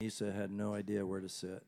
Nisa had no idea where to sit.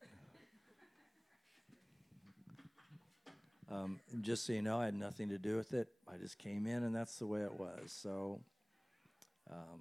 Um, just so you know, I had nothing to do with it. I just came in, and that's the way it was. So um,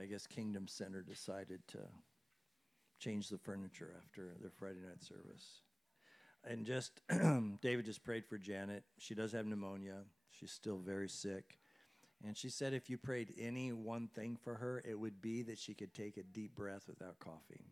I guess Kingdom Center decided to change the furniture after their Friday night service. And just, David just prayed for Janet. She does have pneumonia, she's still very sick. And she said if you prayed any one thing for her, it would be that she could take a deep breath without coughing.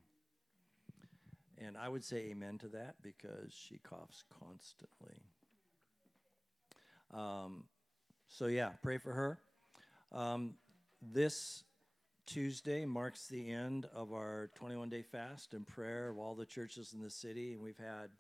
And I would say amen to that because she coughs constantly. Um, so, yeah, pray for her. Um, this Tuesday marks the end of our 21 day fast and prayer of all the churches in the city, and we've had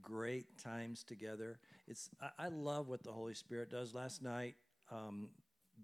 great times together. It's I, I love what the Holy Spirit does. Last night, um,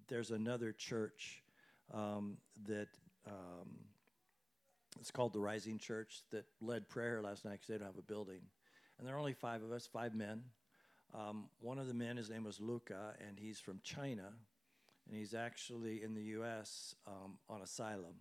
there's another church um, that um, it's called the Rising Church that led prayer last night because they don't have a building. And there are only five of us, five men. Um, one of the men, his name was Luca, and he's from China. And he's actually in the U.S. Um, on asylum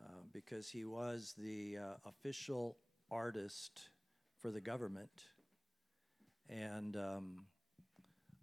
uh, because he was the uh, official artist for the government. And um,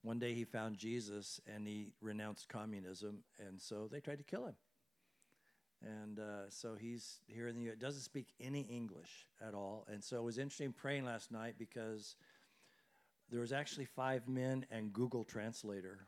one day he found Jesus and he renounced communism, and so they tried to kill him. And uh, so he's here in the U.S. Doesn't speak any English at all. And so it was interesting praying last night because there was actually five men and Google Translator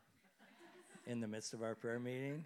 in the midst of our prayer meeting.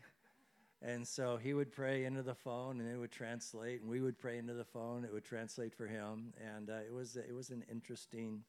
And so he would pray into the phone, and it would translate, and we would pray into the phone. It would translate for him, and uh, it was it was an interesting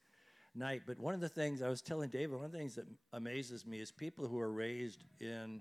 night. But one of the things I was telling David, one of the things that amazes me is people who are raised in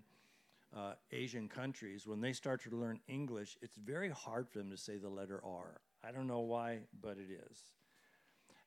uh, Asian countries, when they start to learn English, it's very hard for them to say the letter R. I don't know why, but it is.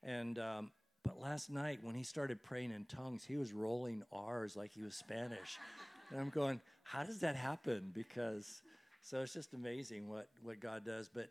And um, but last night when he started praying in tongues, he was rolling R's like he was Spanish, and I'm going, how does that happen? Because so it's just amazing what what God does. But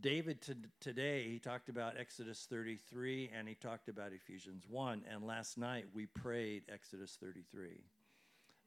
David t- today he talked about Exodus 33 and he talked about Ephesians 1, and last night we prayed Exodus 33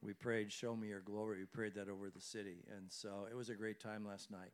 we prayed, Show me your glory. We prayed that over the city. And so it was a great time last night.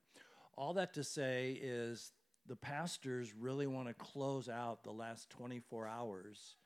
All that to say is the pastors really want to close out the last 24 hours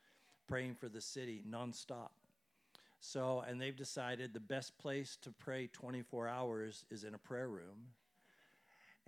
praying for the city nonstop. So, and they've decided the best place to pray 24 hours is in a prayer room.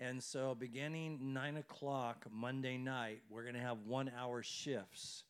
And so, beginning 9 o'clock Monday night, we're going to have one hour shifts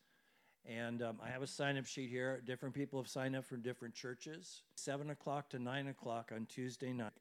and um, I have a sign up sheet here. Different people have signed up from different churches. 7 o'clock to 9 o'clock on Tuesday night.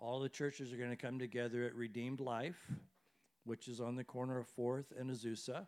All the churches are going to come together at Redeemed Life, which is on the corner of 4th and Azusa.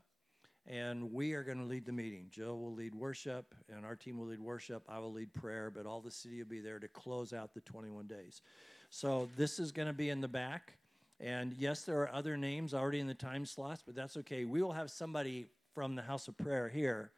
And we are going to lead the meeting. Joe will lead worship, and our team will lead worship. I will lead prayer, but all the city will be there to close out the 21 days. So this is going to be in the back. And yes, there are other names already in the time slots, but that's okay. We will have somebody from the house of prayer here,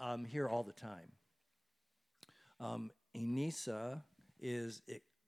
um, here all the time. Um, is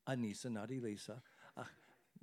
Anisa, not Elisa. Uh,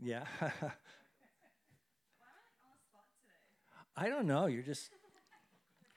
yeah. I on a spot today? I don't know. You're just.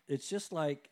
It's just like,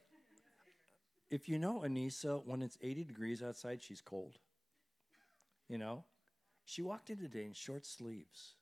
if you know Anisa, when it's 80 degrees outside, she's cold. You know, she walked in today in short sleeves,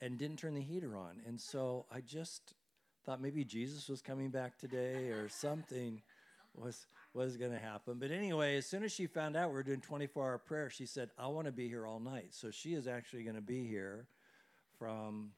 and didn't turn the heater on, and so I just thought maybe Jesus was coming back today or something was was going to happen. But anyway, as soon as she found out we are doing 24-hour prayer, she said, "I want to be here all night." So she is actually going to be here from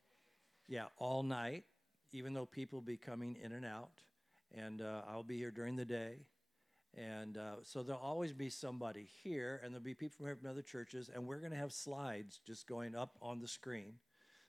yeah, all night, even though people be coming in and out, and uh, I'll be here during the day. And uh, so there'll always be somebody here, and there'll be people from other churches, and we're going to have slides just going up on the screen,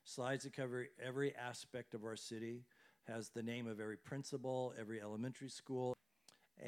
slides that cover every aspect of our city has the name of every principal, every elementary school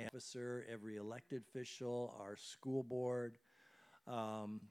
officer, every elected official, our school board, um,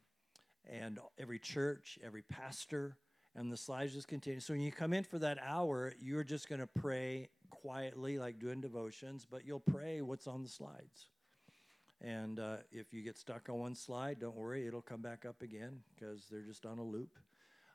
and every church, every pastor. And the slides just continue. So when you come in for that hour, you're just going to pray quietly, like doing devotions, but you'll pray what's on the slides. And uh, if you get stuck on one slide, don't worry, it'll come back up again because they're just on a loop.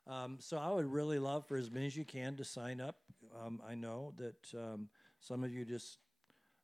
Um, so I would really love for as many as you can to sign up. Um, I know that um, some of you just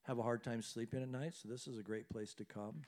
have a hard time sleeping at night, so this is a great place to come.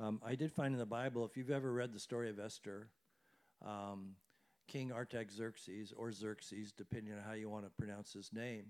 Um, I did find in the Bible, if you've ever read the story of Esther, um, King Artaxerxes, or Xerxes, depending on how you want to pronounce his name.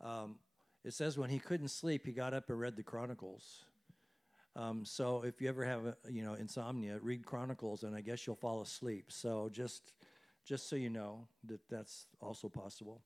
Um, it says when he couldn't sleep, he got up and read the Chronicles. Um, so if you ever have a, you know insomnia, read Chronicles, and I guess you'll fall asleep. So just just so you know that that's also possible.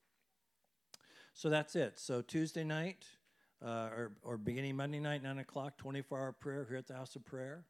So that's it. So Tuesday night, uh, or, or beginning Monday night, 9 o'clock, 24 hour prayer here at the House of Prayer.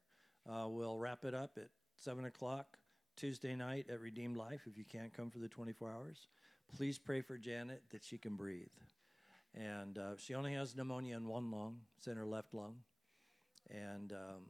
Uh, we'll wrap it up at 7 o'clock Tuesday night at Redeemed Life if you can't come for the 24 hours. Please pray for Janet that she can breathe. And uh, she only has pneumonia in one lung, it's in her left lung. And um,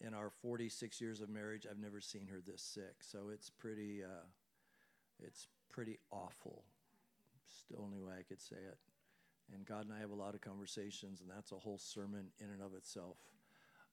in our 46 years of marriage, I've never seen her this sick. So it's pretty, uh, it's pretty awful. It's the only way I could say it. And God and I have a lot of conversations, and that's a whole sermon in and of itself.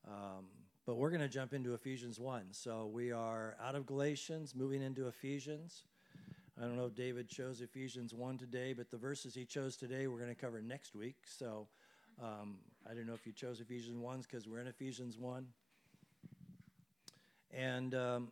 Um, but we're going to jump into Ephesians 1. So we are out of Galatians, moving into Ephesians. I don't know if David chose Ephesians 1 today, but the verses he chose today we're going to cover next week. So um, I don't know if you chose Ephesians 1 because we're in Ephesians 1. And um,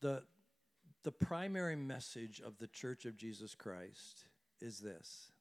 the, the primary message of the Church of Jesus Christ is this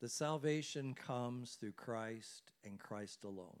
the salvation comes through Christ and Christ alone.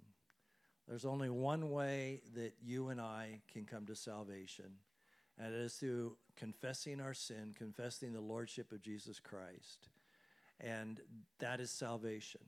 There's only one way that you and I can come to salvation, and it is through confessing our sin, confessing the Lordship of Jesus Christ. And that is salvation.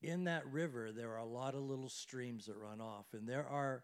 In that river, there are a lot of little streams that run off, and there are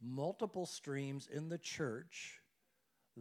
multiple streams in the church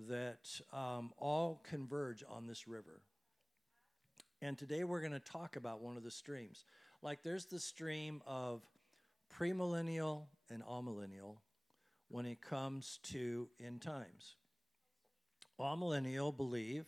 that um, all converge on this river. And today we're going to talk about one of the streams. Like there's the stream of premillennial and amillennial when it comes to end times. Amillennial believe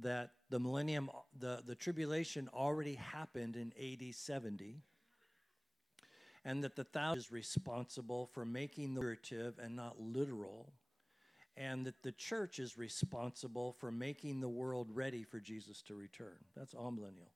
that the millennium, the, the tribulation already happened in AD 70, and that the thousand is responsible for making the figurative and not literal, and that the church is responsible for making the world ready for Jesus to return. That's amillennial.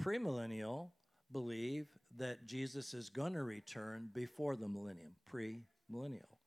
Premillennial believe that Jesus is going to return before the millennium, pre millennial.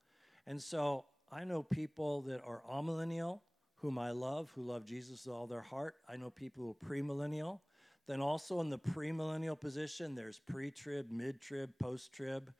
And so I know people that are amillennial, whom I love, who love Jesus with all their heart. I know people who are premillennial. Then also in the premillennial position, there's pre-trib, mid-trib, post-trib.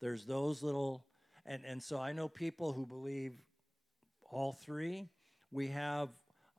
There's those little, and, and so I know people who believe all three. We have,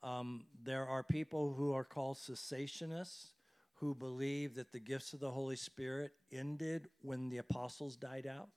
um, there are people who are called cessationists who believe that the gifts of the Holy Spirit ended when the apostles died out.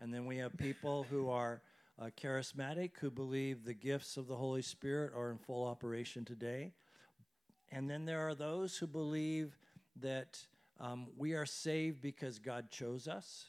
And then we have people who are uh, charismatic who believe the gifts of the Holy Spirit are in full operation today. And then there are those who believe that um, we are saved because God chose us.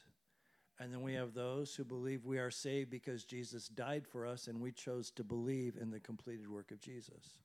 And then we have those who believe we are saved because Jesus died for us and we chose to believe in the completed work of Jesus.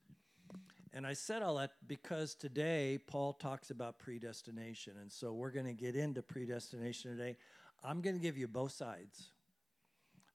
And I said all that because today Paul talks about predestination. And so we're going to get into predestination today. I'm going to give you both sides.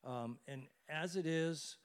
Um, and as it is,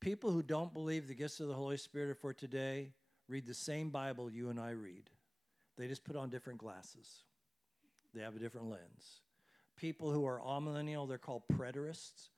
people who don't believe the gifts of the Holy Spirit are for today read the same Bible you and I read. They just put on different glasses, they have a different lens. People who are amillennial, they're called preterists.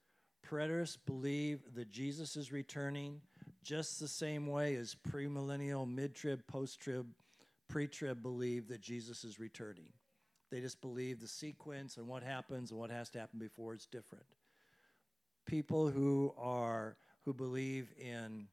Preterists believe that Jesus is returning just the same way as premillennial, mid trib, post trib, pre trib believe that Jesus is returning. They just believe the sequence and what happens and what has to happen before is different. People who are who believe in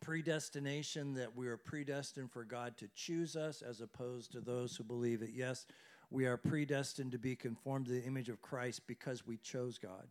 predestination that we are predestined for God to choose us as opposed to those who believe that yes, we are predestined to be conformed to the image of Christ because we chose God.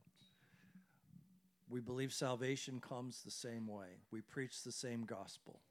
We believe salvation comes the same way. We preach the same gospel.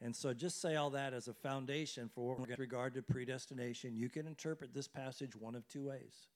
And so just say all that as a foundation for what with regard to predestination. You can interpret this passage one of two ways.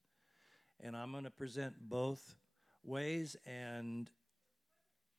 And I'm going to present both ways, and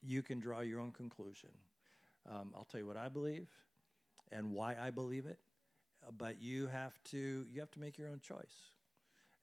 you can draw your own conclusion. Um, I'll tell you what I believe and why I believe it, but you have to you have to make your own choice.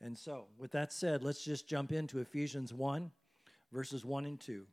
And so, with that said, let's just jump into Ephesians 1 verses 1 and 2.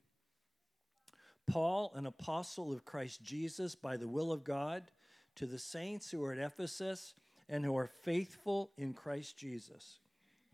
Paul, an apostle of Christ Jesus by the will of God, to the saints who are at Ephesus and who are faithful in Christ Jesus.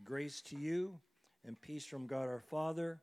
Grace to you and peace from God our Father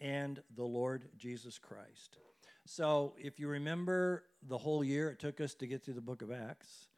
and the Lord Jesus Christ. So, if you remember the whole year it took us to get through the book of Acts,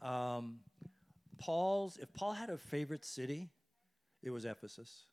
um, Paul's, if Paul had a favorite city, it was Ephesus.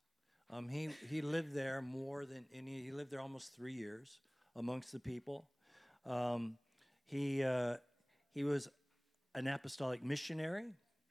Um, he, he lived there more than any, he lived there almost three years amongst the people. Um, he, uh, he was an apostolic missionary,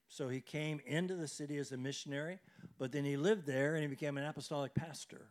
so he came into the city as a missionary, but then he lived there and he became an apostolic pastor.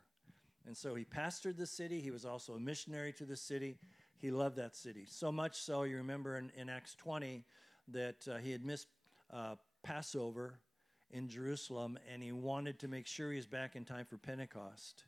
And so he pastored the city. He was also a missionary to the city. He loved that city. So much so, you remember in, in Acts 20 that uh, he had missed uh, Passover in Jerusalem and he wanted to make sure he was back in time for Pentecost.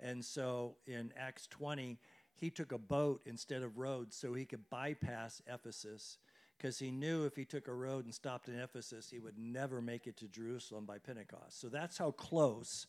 And so in Acts 20, he took a boat instead of roads so he could bypass Ephesus because he knew if he took a road and stopped in Ephesus, he would never make it to Jerusalem by Pentecost. So that's how close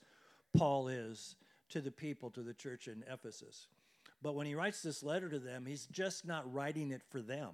Paul is to the people, to the church in Ephesus. But when he writes this letter to them, he's just not writing it for them.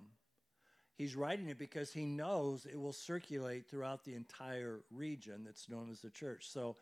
He's writing it because he knows it will circulate throughout the entire region that's known as the church. So,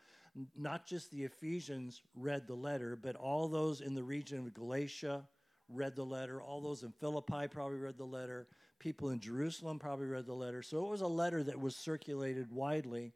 not just the Ephesians read the letter, but all those in the region of Galatia read the letter. All those in Philippi probably read the letter. People in Jerusalem probably read the letter. So, it was a letter that was circulated widely.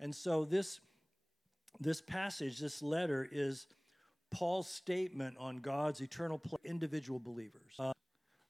And so, this, this passage, this letter, is Paul's statement on God's eternal plan, individual believers. Uh,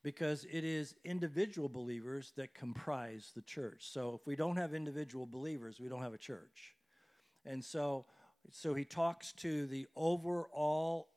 because it is individual believers that comprise the church. So if we don't have individual believers, we don't have a church. And so so he talks to the overall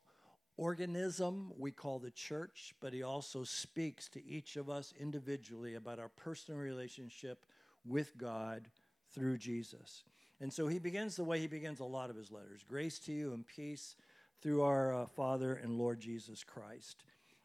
organism we call the church, but he also speaks to each of us individually about our personal relationship with God through Jesus. And so he begins the way he begins a lot of his letters grace to you and peace through our uh, Father and Lord Jesus Christ.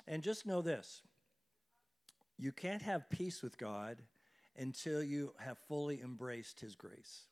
And just know this you can't have peace with God until you have fully embraced His grace.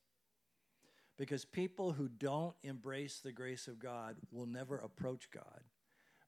Because people who don't embrace the grace of God will never approach God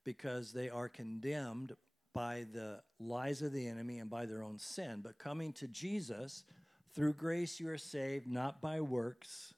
because they are condemned by the lies of the enemy and by their own sin. But coming to Jesus, through grace you are saved, not by works,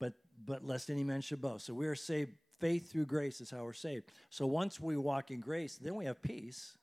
but, but lest any man should boast. So we are saved, faith through grace is how we're saved. So once we walk in grace, then we have peace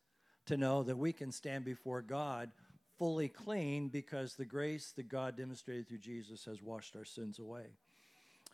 to know that we can stand before God fully clean because the grace that God demonstrated through Jesus has washed our sins away.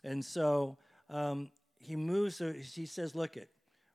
And so um, he moves, he says, Look, it,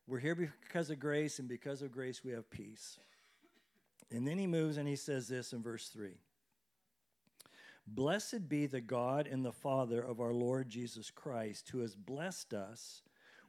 we're here because of grace, and because of grace we have peace. And then he moves and he says this in verse 3 Blessed be the God and the Father of our Lord Jesus Christ, who has blessed us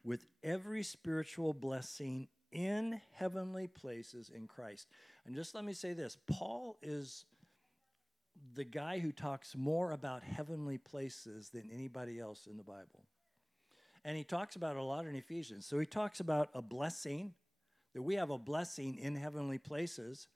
with every spiritual blessing in heavenly places in Christ. And just let me say this Paul is the guy who talks more about heavenly places than anybody else in the Bible. And he talks about a lot in Ephesians. So he talks about a blessing, that we have a blessing in heavenly places.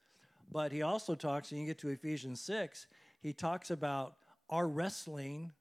But he also talks, and you get to Ephesians 6, he talks about our wrestling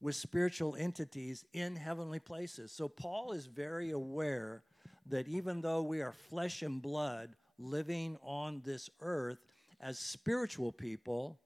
with spiritual entities in heavenly places. So Paul is very aware that even though we are flesh and blood living on this earth as spiritual people,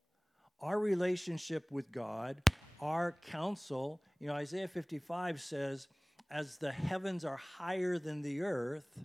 our relationship with God, our counsel, you know, Isaiah 55 says, as the heavens are higher than the earth,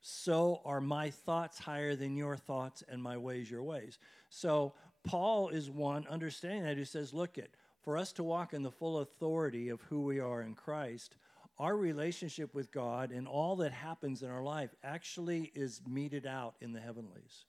so are my thoughts higher than your thoughts and my ways your ways. So Paul is one understanding that who says, look it, for us to walk in the full authority of who we are in Christ, our relationship with God and all that happens in our life actually is meted out in the heavenlies.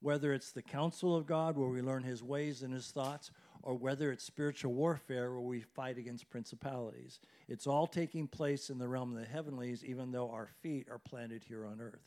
Whether it's the counsel of God, where we learn His ways and His thoughts, or whether it's spiritual warfare, where we fight against principalities. It's all taking place in the realm of the heavenlies, even though our feet are planted here on earth.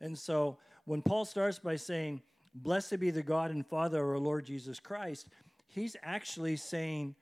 And so when Paul starts by saying, Blessed be the God and Father of our Lord Jesus Christ, he's actually saying,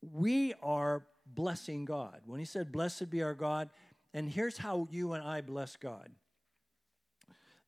We are blessing God. When he said, Blessed be our God, and here's how you and I bless God.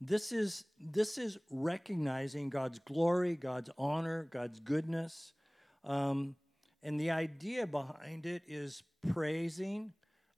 This is, this is recognizing God's glory, God's honor, God's goodness. Um, and the idea behind it is praising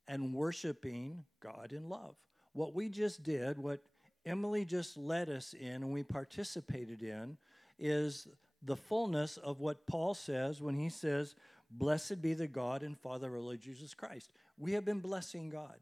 and worshiping God in love. What we just did, what Emily just led us in and we participated in, is the fullness of what Paul says when he says, Blessed be the God and Father of Lord Jesus Christ. We have been blessing God.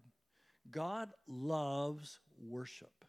God loves worship,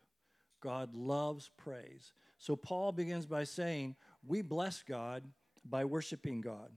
God loves praise. So Paul begins by saying, We bless God by worshiping God.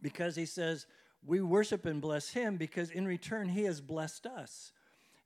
Because he says, We worship and bless him because in return he has blessed us.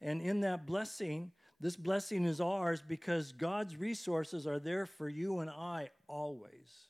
And in that blessing, this blessing is ours because God's resources are there for you and I always.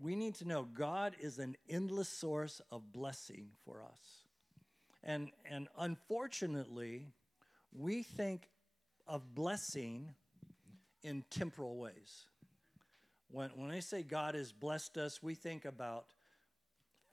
We need to know God is an endless source of blessing for us. And, and unfortunately, we think of blessing in temporal ways. When, when I say God has blessed us, we think about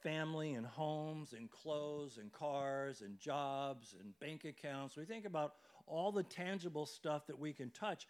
family and homes and clothes and cars and jobs and bank accounts. We think about all the tangible stuff that we can touch.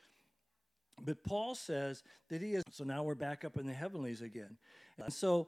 But Paul says that he is, so now we're back up in the heavenlies again. And so,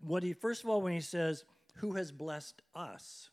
what he, first of all, when he says, Who has blessed us?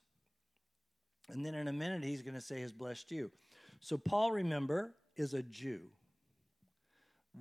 And then in a minute, he's going to say, Has blessed you. So, Paul, remember, is a Jew.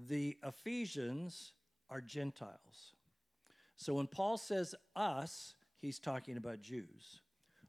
The Ephesians are Gentiles. So, when Paul says us, he's talking about Jews.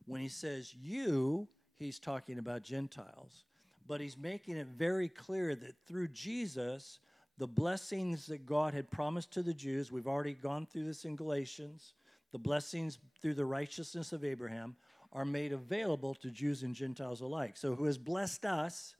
When he says you, he's talking about Gentiles. But he's making it very clear that through Jesus, the blessings that God had promised to the Jews, we've already gone through this in Galatians, the blessings through the righteousness of Abraham are made available to Jews and Gentiles alike. So, who has blessed us?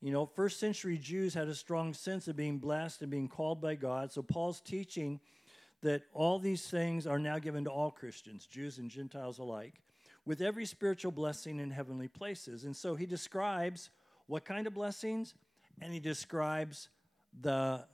You know, first century Jews had a strong sense of being blessed and being called by God. So, Paul's teaching that all these things are now given to all Christians, Jews and Gentiles alike with every spiritual blessing in heavenly places. And so he describes what kind of blessings, and he describes the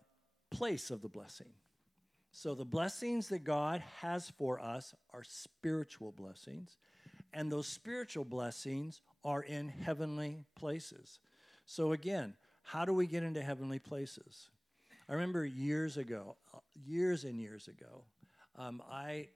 place of the blessing. So the blessings that God has for us are spiritual blessings, and those spiritual blessings are in heavenly places. So again, how do we get into heavenly places? I remember years ago, years and years ago, um, I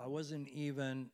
I wasn't even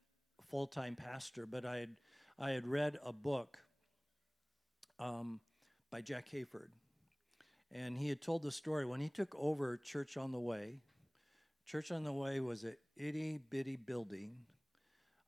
full time pastor, but I had, I had read a book um, by Jack Hayford. And he had told the story when he took over Church on the Way. Church on the Way was a itty bitty building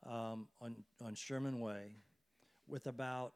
um, on, on Sherman Way with about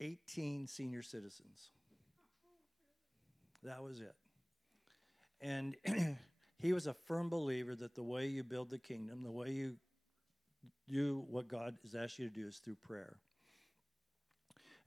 18 senior citizens. That was it. And he was a firm believer that the way you build the kingdom, the way you do what God has asked you to do is through prayer.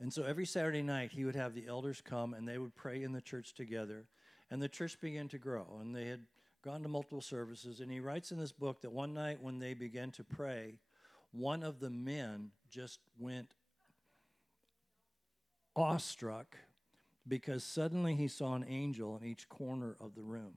And so every Saturday night, he would have the elders come and they would pray in the church together. And the church began to grow. And they had gone to multiple services. And he writes in this book that one night when they began to pray, one of the men just went awestruck because suddenly he saw an angel in each corner of the room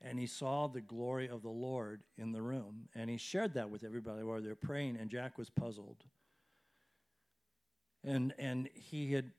and he saw the glory of the Lord in the room. And he shared that with everybody while they were praying, and Jack was puzzled. And, and he had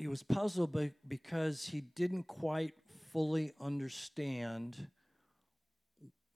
he was puzzled because he didn't quite fully understand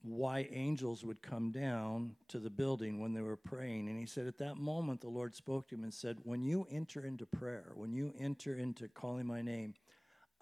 why angels would come down to the building when they were praying. And he said, At that moment, the Lord spoke to him and said, When you enter into prayer, when you enter into calling my name,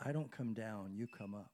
I don't come down, you come up.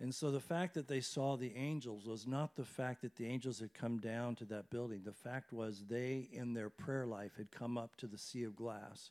And so the fact that they saw the angels was not the fact that the angels had come down to that building. The fact was they, in their prayer life, had come up to the sea of glass,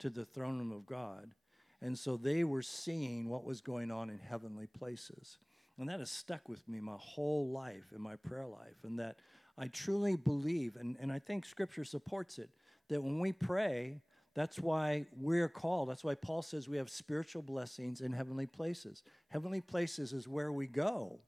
to the throne room of God. And so they were seeing what was going on in heavenly places. And that has stuck with me my whole life in my prayer life. And that I truly believe, and, and I think Scripture supports it, that when we pray, that's why we're called. That's why Paul says we have spiritual blessings in heavenly places. Heavenly places is where we go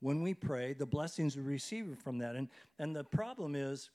when we pray, the blessings we receive from that. And, and the problem is,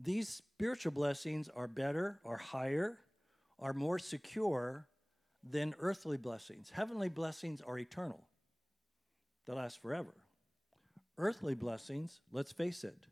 these spiritual blessings are better, are higher, are more secure than earthly blessings. Heavenly blessings are eternal, they last forever. Earthly blessings, let's face it,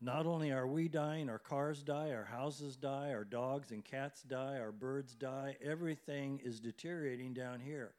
not only are we dying, our cars die, our houses die, our dogs and cats die, our birds die, everything is deteriorating down here.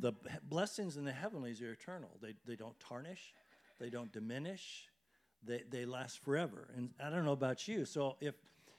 The blessings in the heavenlies are eternal. They, they don't tarnish, they don't diminish, they, they last forever. And I don't know about you. So if,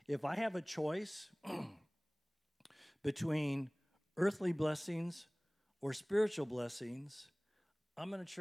if I have a choice between earthly blessings or spiritual blessings, I'm going to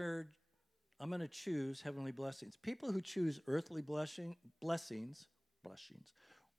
I'm going to choose heavenly blessings. People who choose earthly blessing, blessings, blessings,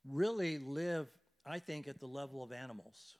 really live, I think, at the level of animals.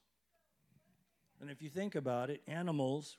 And if you think about it, animals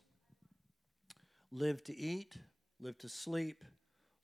live to eat, live to sleep,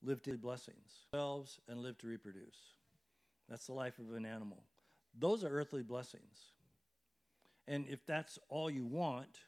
live to blessings, themselves, and live to reproduce. That's the life of an animal. Those are earthly blessings. And if that's all you want,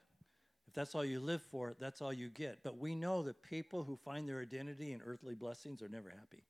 that's all you live for, that's all you get. But we know that people who find their identity in earthly blessings are never happy.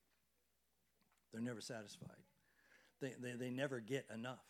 They're never satisfied. They, they, they never get enough.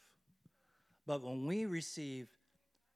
But when we receive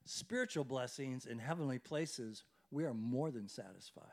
spiritual blessings in heavenly places, we are more than satisfied.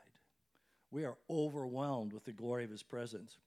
We are overwhelmed with the glory of His presence.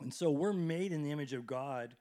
And so we're made in the image of God.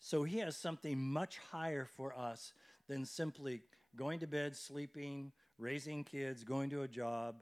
So He has something much higher for us than simply going to bed, sleeping, raising kids, going to a job,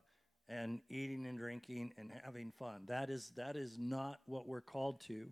and eating and drinking and having fun. That is, that is not what we're called to.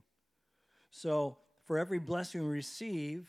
So, for every blessing we receive,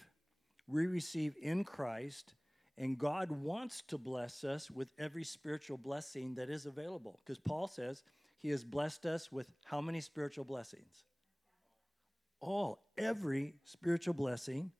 we receive in Christ, and God wants to bless us with every spiritual blessing that is available. Because Paul says he has blessed us with how many spiritual blessings? All, every spiritual blessing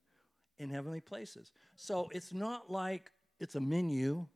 in heavenly places. So it's not like it's a menu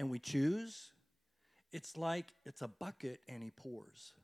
and we choose, it's like it's a bucket and he pours.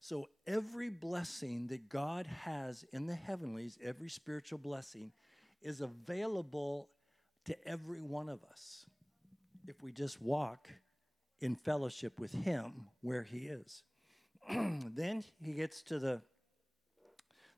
So every blessing that God has in the heavenlies, every spiritual blessing, is available to every one of us if we just walk in fellowship with Him where He is. then he gets to the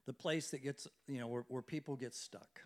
the place that gets you know where, where people get stuck.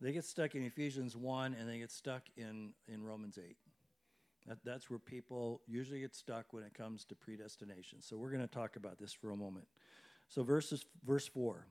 They get stuck in Ephesians one, and they get stuck in in Romans eight. That, that's where people usually get stuck when it comes to predestination. So we're going to talk about this for a moment. So verses verse 4.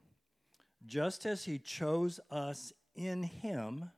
Just as he chose us in him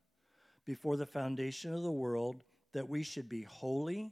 before the foundation of the world that we should be holy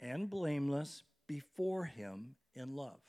and blameless before him in love.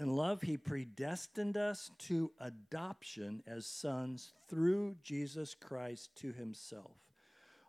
In love, he predestined us to adoption as sons through Jesus Christ to himself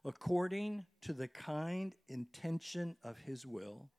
according to the kind intention of his will,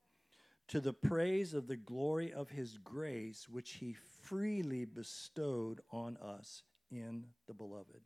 to the praise of the glory of his grace, which he freely bestowed on us in the beloved.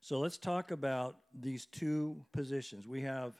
So let's talk about these two positions. We have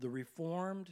the Reformed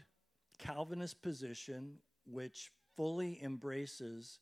Calvinist position, which fully embraces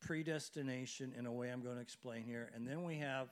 predestination in a way I'm going to explain here. And then we have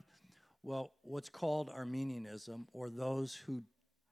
well, what's called Arminianism, or those who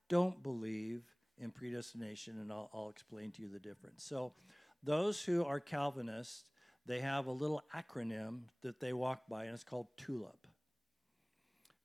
don't believe in predestination, and I'll, I'll explain to you the difference. So, those who are Calvinists, they have a little acronym that they walk by, and it's called TULIP.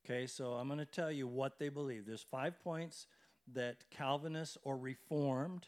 Okay, so I'm going to tell you what they believe. There's five points that Calvinists or Reformed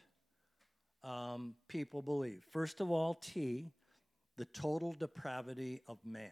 um, people believe. First of all, T, the total depravity of man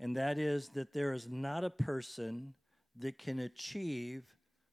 and that is that there is not a person that can achieve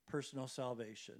personal salvation.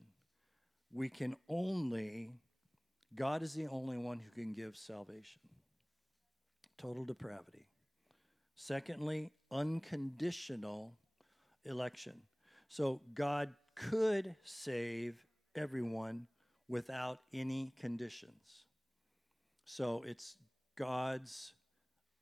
We can only, God is the only one who can give salvation. Total depravity. Secondly, unconditional election. So God could save everyone without any conditions. So it's God's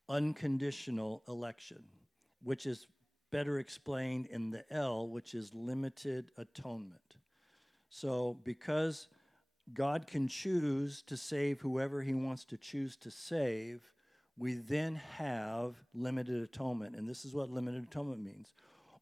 unconditional election, which is better explained in the L, which is limited atonement. So, because God can choose to save whoever he wants to choose to save, we then have limited atonement. And this is what limited atonement means.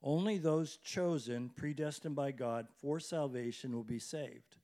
Only those chosen, predestined by God for salvation, will be saved.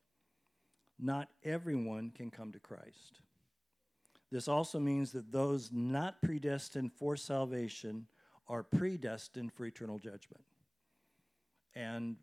Not everyone can come to Christ. This also means that those not predestined for salvation are predestined for eternal judgment. And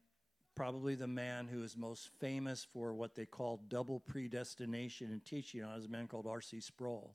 probably the man who is most famous for what they call double predestination and teaching on is a man called R.C. Sproul.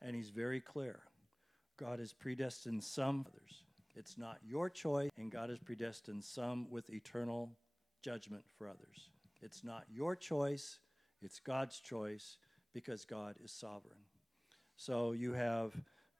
And he's very clear God has predestined some others. It's not your choice, and God has predestined some with eternal judgment for others. It's not your choice, it's God's choice because God is sovereign. So you have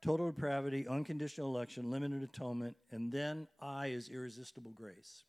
total depravity, unconditional election, limited atonement, and then I is irresistible grace.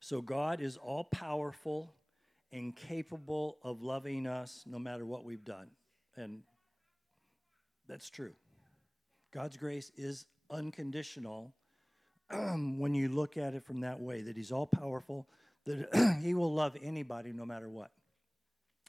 So God is all powerful and capable of loving us no matter what we've done. And that's true. God's grace is unconditional when you look at it from that way that He's all powerful, that He will love anybody no matter what.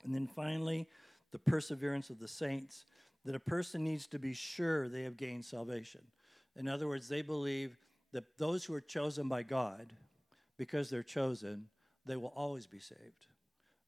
And then finally, the perseverance of the saints, that a person needs to be sure they have gained salvation. In other words, they believe that those who are chosen by God, because they're chosen, they will always be saved.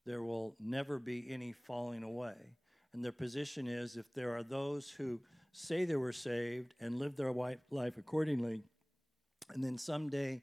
There will never be any falling away. And their position is if there are those who say they were saved and live their life accordingly, and then someday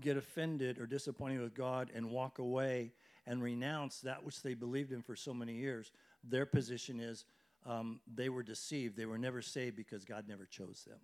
get offended or disappointed with God and walk away and renounce that which they believed in for so many years, their position is um, they were deceived. They were never saved because God never chose them.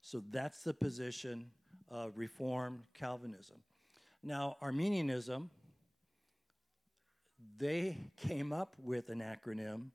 So that's the position of Reformed Calvinism. Now, Arminianism, they came up with an acronym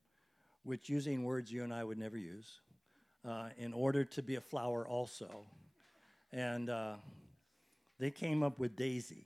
which, using words you and I would never use, uh, in order to be a flower also. And uh, they came up with DAISY.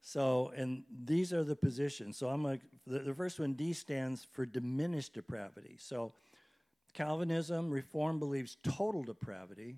So, and these are the positions. So I'm like, the, the first one, D stands for diminished depravity. So Calvinism, Reform believes total depravity.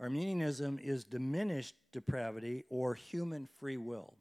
Arminianism is diminished depravity or human free will.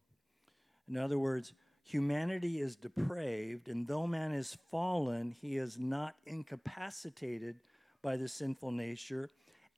In other words, humanity is depraved, and though man is fallen, he is not incapacitated by the sinful nature,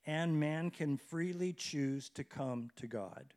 and man can freely choose to come to God.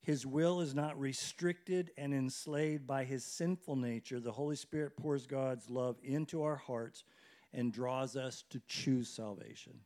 His will is not restricted and enslaved by his sinful nature. The Holy Spirit pours God's love into our hearts and draws us to choose salvation.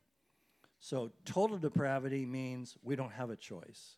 So, total depravity means we don't have a choice.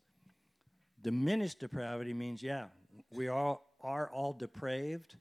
Diminished depravity means, yeah, we all are all depraved,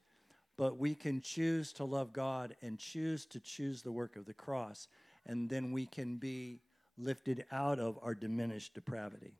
but we can choose to love God and choose to choose the work of the cross, and then we can be lifted out of our diminished depravity.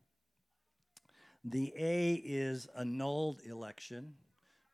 The A is annulled election,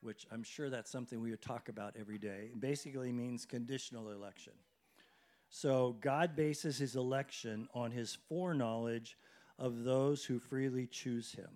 which I'm sure that's something we would talk about every day. It basically means conditional election. So God bases his election on his foreknowledge of those who freely choose him.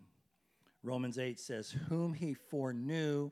Romans 8 says, Whom he foreknew,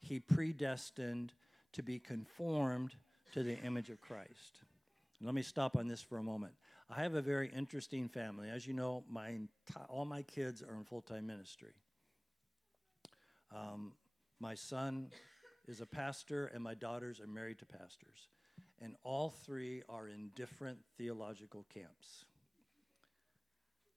he predestined to be conformed to the image of Christ. let me stop on this for a moment. I have a very interesting family. As you know, my all my kids are in full time ministry. Um, my son is a pastor, and my daughters are married to pastors. And all three are in different theological camps.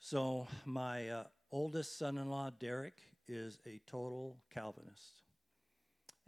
So, my uh, oldest son in law, Derek, is a total Calvinist.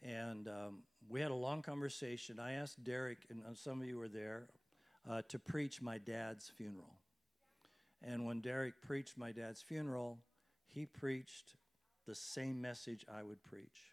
And um, we had a long conversation. I asked Derek, and some of you were there, uh, to preach my dad's funeral. And when Derek preached my dad's funeral, he preached the same message I would preach.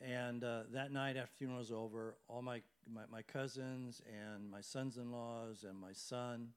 And uh, that night after the funeral was over, all my, my, my cousins and my sons in laws and my son,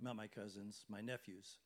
not my cousins, my nephews,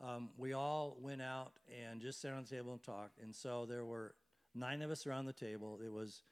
um, we all went out and just sat on the table and talked. And so there were nine of us around the table. It was,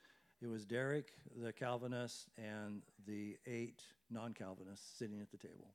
it was Derek, the Calvinist, and the eight non Calvinists sitting at the table.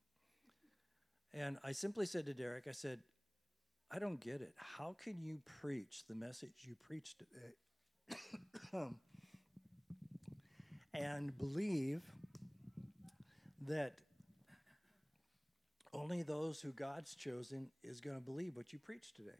And I simply said to Derek, I said, I don't get it. How can you preach the message you preached today and believe that only those who God's chosen is going to believe what you preach today?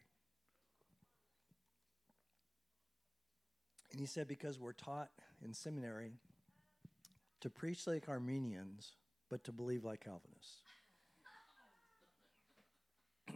And he said, Because we're taught in seminary to preach like Arminians, but to believe like Calvinists.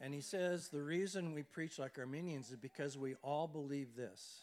and he says the reason we preach like Arminians is because we all believe this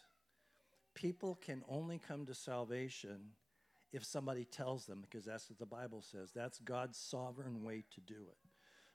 people can only come to salvation if somebody tells them, because that's what the Bible says. That's God's sovereign way to do it.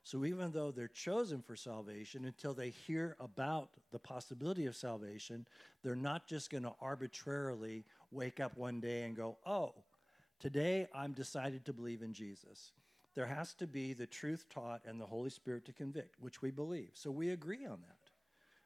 So even though they're chosen for salvation, until they hear about the possibility of salvation, they're not just going to arbitrarily wake up one day and go, oh, today I'm decided to believe in Jesus. There has to be the truth taught and the Holy Spirit to convict, which we believe. So we agree on that.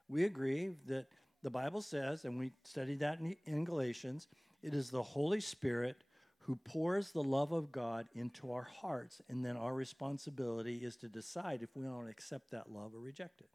We agree that the Bible says, and we studied that in, in Galatians, it is the Holy Spirit who pours the love of God into our hearts, and then our responsibility is to decide if we want to accept that love or reject it.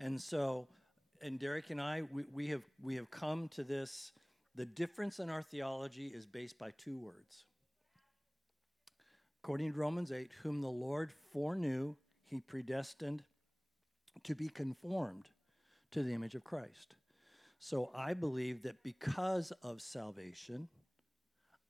And so, and Derek and I, we, we, have, we have come to this. The difference in our theology is based by two words. According to Romans 8, whom the Lord foreknew, he predestined to be conformed to the image of Christ. So I believe that because of salvation,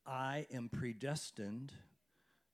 I am predestined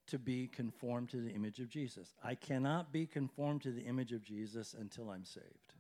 to be conformed to the image of Jesus. I cannot be conformed to the image of Jesus until I'm saved.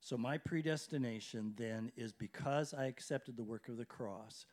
So my predestination then is because I accepted the work of the cross,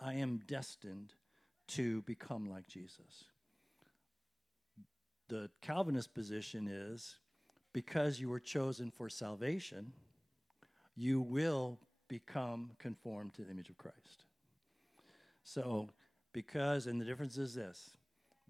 I am destined to become like Jesus. The Calvinist position is because you were chosen for salvation, you will become conformed to the image of Christ. So, because, and the difference is this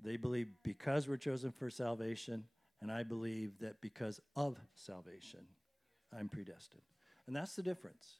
they believe because we're chosen for salvation, and I believe that because of salvation, I'm predestined. And that's the difference.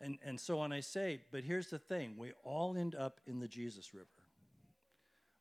And, and so when I say, but here's the thing we all end up in the Jesus River.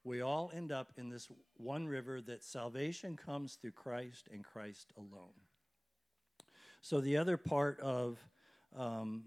We all end up in this one river that salvation comes through Christ and Christ alone. So the other part of, um,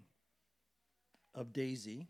of Daisy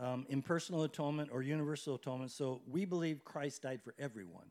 um, impersonal atonement or universal atonement. So we believe Christ died for everyone.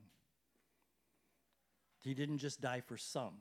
He didn't just die for some.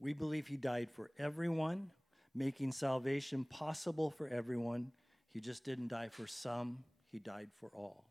We believe he died for everyone, making salvation possible for everyone. He just didn't die for some, he died for all.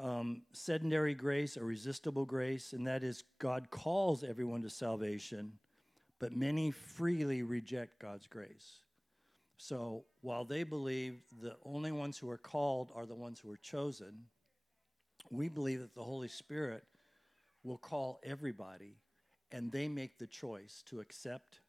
Um, secondary grace or resistible grace, and that is God calls everyone to salvation, but many freely reject God's grace. So while they believe the only ones who are called are the ones who are chosen, we believe that the Holy Spirit will call everybody and they make the choice to accept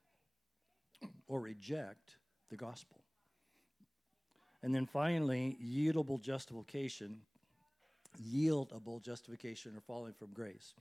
or reject the gospel. And then finally, yieldable justification, yieldable justification or falling from grace.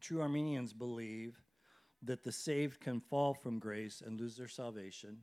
True Arminians believe that the saved can fall from grace and lose their salvation,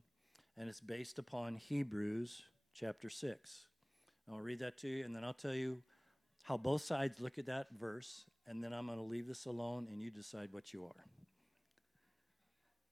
and it's based upon Hebrews chapter 6. I'll read that to you, and then I'll tell you how both sides look at that verse, and then I'm going to leave this alone, and you decide what you are.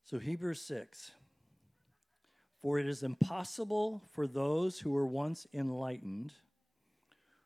So, Hebrews 6 For it is impossible for those who were once enlightened,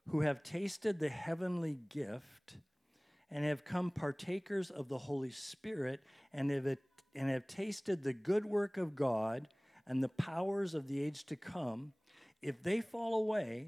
who have tasted the heavenly gift, and have come partakers of the Holy Spirit and have, and have tasted the good work of God and the powers of the age to come, if they fall away,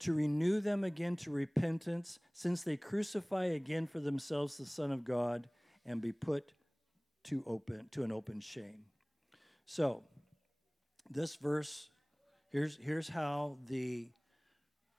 to renew them again to repentance, since they crucify again for themselves the Son of God and be put to open to an open shame. So, this verse, here's here's how the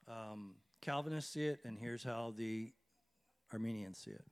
um, Calvinists see it, and here's how the Arminians see it.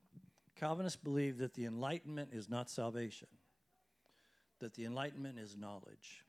Calvinists believe that the Enlightenment is not salvation, that the Enlightenment is knowledge.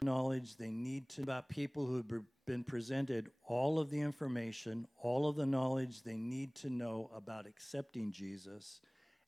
Knowledge they need to about people who have been presented all of the information, all of the knowledge they need to know about accepting Jesus,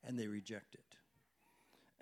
and they reject it.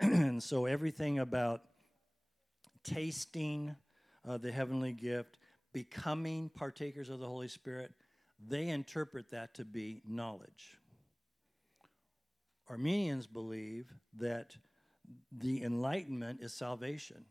and so everything about tasting uh, the heavenly gift, becoming partakers of the Holy Spirit, they interpret that to be knowledge. Arminians believe that the Enlightenment is salvation.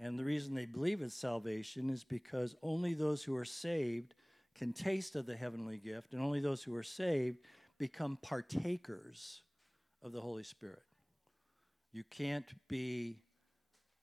And the reason they believe it's salvation is because only those who are saved can taste of the heavenly gift, and only those who are saved become partakers of the Holy Spirit. You can't be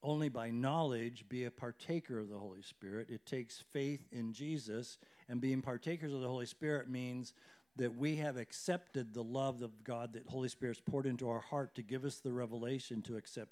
only by knowledge be a partaker of the Holy Spirit. It takes faith in Jesus, and being partakers of the Holy Spirit means that we have accepted the love of God that Holy Spirit's poured into our heart to give us the revelation to accept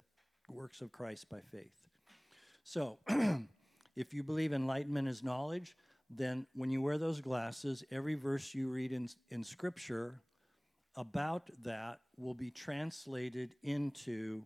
works of Christ by faith. So, if you believe enlightenment is knowledge, then when you wear those glasses, every verse you read in, in Scripture about that will be translated into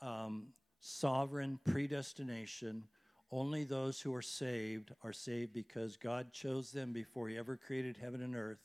um, sovereign predestination. Only those who are saved are saved because God chose them before He ever created heaven and earth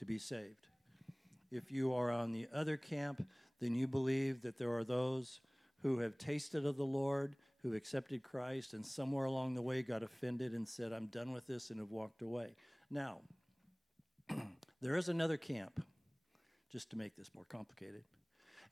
to be saved. If you are on the other camp, then you believe that there are those who have tasted of the Lord, who accepted Christ and somewhere along the way got offended and said, I'm done with this and have walked away. Now, there is another camp, just to make this more complicated.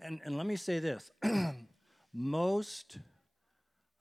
And, and let me say this most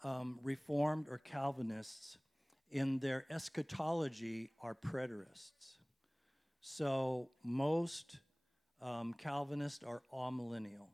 um, Reformed or Calvinists in their eschatology are preterists. So most um, Calvinists are amillennial.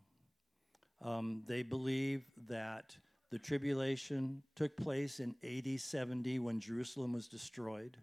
Um, they believe that the tribulation took place in AD 70 when Jerusalem was destroyed.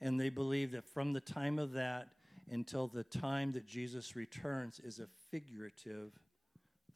And they believe that from the time of that until the time that Jesus returns is a figurative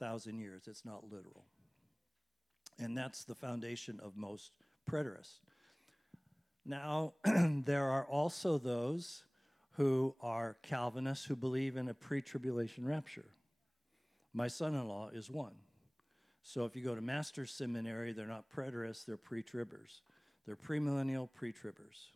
thousand years. It's not literal. And that's the foundation of most preterists. Now, there are also those who are Calvinists who believe in a pre tribulation rapture. My son in law is one. So if you go to Master's Seminary, they're not preterists, they're pre tribbers. They're premillennial pre tribbers.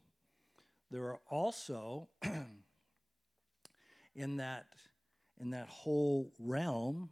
There are also, in, that, in that whole realm,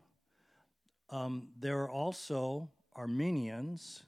um, there are also Arminians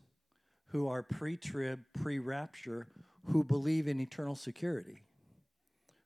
who are pre trib, pre rapture, who believe in eternal security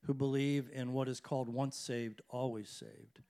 who believe in what is called once saved, always saved.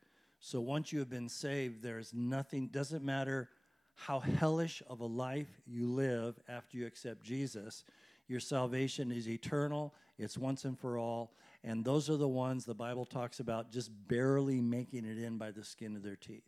So once you have been saved, there's nothing, doesn't matter how hellish of a life you live after you accept Jesus, your salvation is eternal, it's once and for all. And those are the ones the Bible talks about just barely making it in by the skin of their teeth.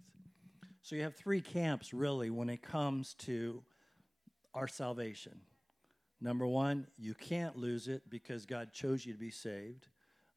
So you have three camps really when it comes to our salvation. Number one, you can't lose it because God chose you to be saved.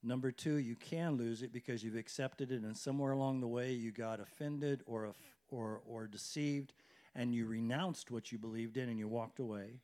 Number two, you can lose it because you've accepted it, and somewhere along the way you got offended or, or, or deceived, and you renounced what you believed in and you walked away.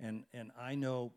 And, and I, know,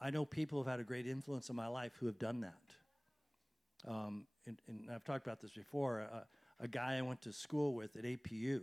I know people who have had a great influence in my life who have done that. Um, and, and, I've talked about this before. Uh, a guy I went to school with at APU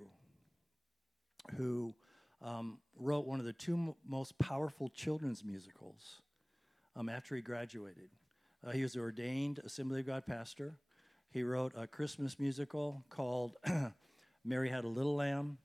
who um, wrote one of the two m- most powerful children's musicals um, after he graduated. Uh, he was an ordained Assembly of God pastor. He wrote a Christmas musical called Mary Had a Little Lamb,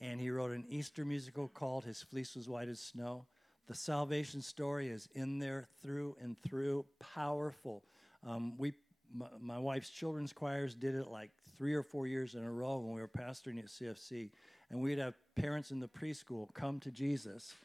and he wrote an Easter musical called His Fleece Was White as Snow. The salvation story is in there through and through, powerful. Um, we, my, my wife's children's choirs did it like three or four years in a row when we were pastoring at CFC, and we'd have parents in the preschool come to Jesus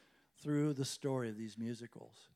through the story of these musicals.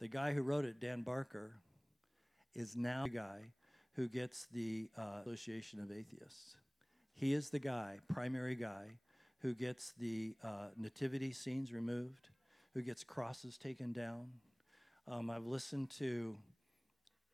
The guy who wrote it, Dan Barker, is now the guy who gets the uh, Association of Atheists. He is the guy, primary guy, who gets the uh, nativity scenes removed, who gets crosses taken down. Um, I've listened to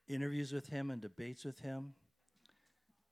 interviews with him and debates with him.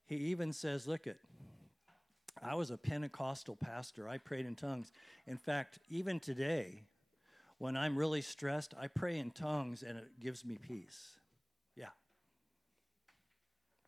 He even says, Look at, I was a Pentecostal pastor. I prayed in tongues. In fact, even today, when I'm really stressed, I pray in tongues and it gives me peace.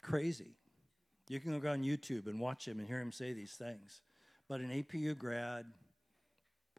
Crazy. You can go on YouTube and watch him and hear him say these things. But an APU grad,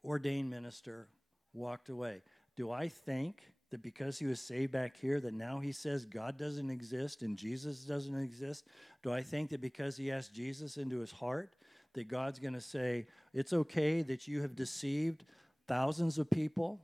ordained minister, walked away. Do I think that because he was saved back here, that now he says God doesn't exist and Jesus doesn't exist? Do I think that because he asked Jesus into his heart, that God's going to say, it's okay that you have deceived thousands of people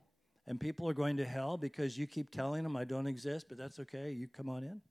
and people are going to hell because you keep telling them I don't exist, but that's okay, you come on in?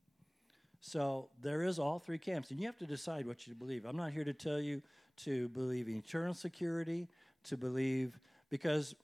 So there is all three camps, and you have to decide what you believe. I'm not here to tell you to believe in eternal security, to believe because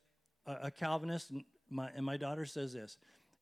a, a Calvinist, and my, and my daughter says this: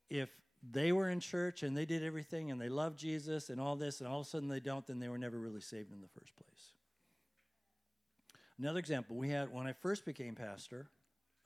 if they were in church and they did everything and they loved Jesus and all this, and all of a sudden they don't, then they were never really saved in the first place. Another example: we had when I first became pastor,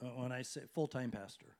uh, when I say full-time pastor.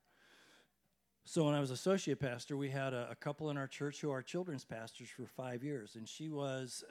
So when I was associate pastor, we had a, a couple in our church who are children's pastors for five years, and she was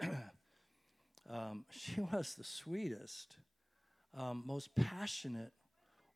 um, she was the sweetest, um, most passionate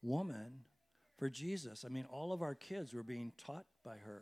woman for Jesus. I mean, all of our kids were being taught by her,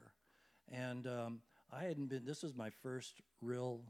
and um, I hadn't been. This was my first real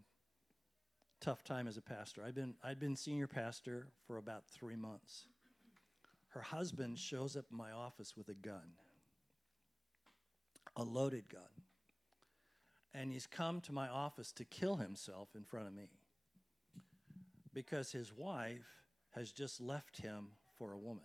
tough time as a pastor. I'd been I'd been senior pastor for about three months. Her husband shows up in my office with a gun a loaded gun. And he's come to my office to kill himself in front of me because his wife has just left him for a woman.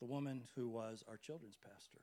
The woman who was our children's pastor.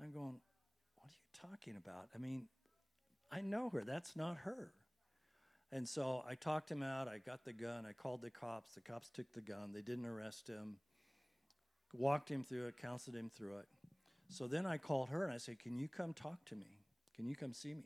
I'm going, what are you talking about? I mean, I know her. That's not her. And so I talked him out. I got the gun. I called the cops. The cops took the gun. They didn't arrest him. Walked him through it, counseled him through it. So then I called her and I said, Can you come talk to me? Can you come see me?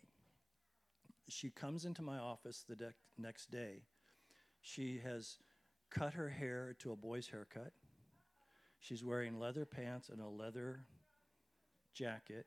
She comes into my office the de- next day. She has cut her hair to a boy's haircut. She's wearing leather pants and a leather jacket.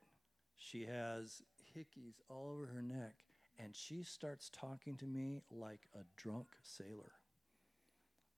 She has hickeys all over her neck, and she starts talking to me like a drunk sailor.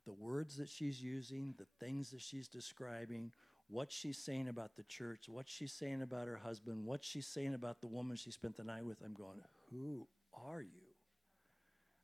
The words that she's using, the things that she's describing, what she's saying about the church, what she's saying about her husband, what she's saying about the woman she spent the night with, I'm going, Who are you?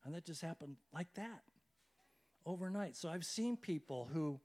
And that just happened like that overnight. So I've seen people who,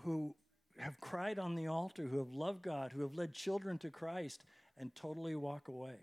who have cried on the altar, who have loved God, who have led children to Christ, and totally walk away.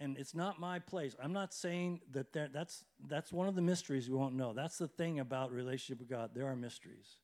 And it's not my place. I'm not saying that that's, that's one of the mysteries we won't know. That's the thing about relationship with God. There are mysteries.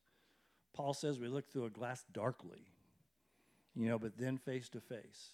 Paul says we look through a glass darkly, you know, but then face to face.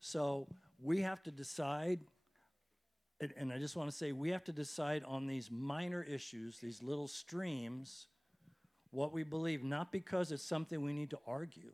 So we have to decide, and I just want to say we have to decide on these minor issues, these little streams, what we believe, not because it's something we need to argue.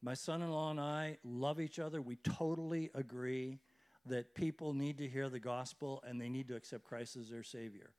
My son in law and I love each other. We totally agree that people need to hear the gospel and they need to accept Christ as their Savior.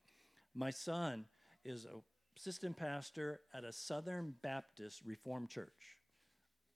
My son is a assistant pastor at a Southern Baptist Reformed church.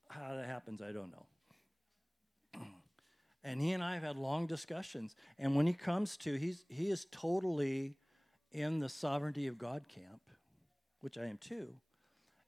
How that happens, I don't know. and he and I have had long discussions. And when he comes to, he's, he is totally in the sovereignty of God camp, which I am too.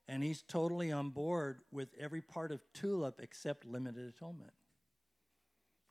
And he's totally on board with every part of TULIP except limited atonement.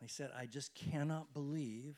He said, I just cannot believe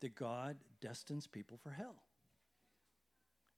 that God destines people for hell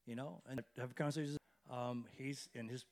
you know, and have conversations. Um, he's and his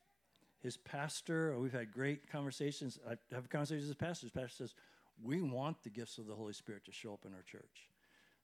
his pastor. We've had great conversations. I have conversations with pastors. Pastor says we want the gifts of the Holy Spirit to show up in our church.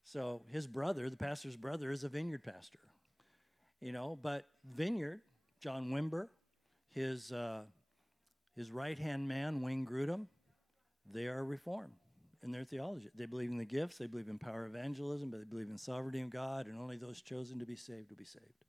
So his brother, the pastor's brother, is a vineyard pastor. You know, but vineyard, John Wimber, his uh, his right hand man, Wayne Grudem, they are reformed in their theology. They believe in the gifts, they believe in power evangelism, but they believe in sovereignty of God, and only those chosen to be saved will be saved.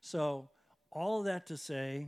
So, all of that to say,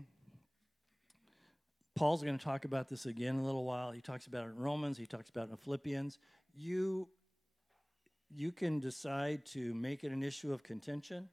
Paul's going to talk about this again in a little while. He talks about it in Romans, he talks about it in Philippians. You you can decide to make it an issue of contention,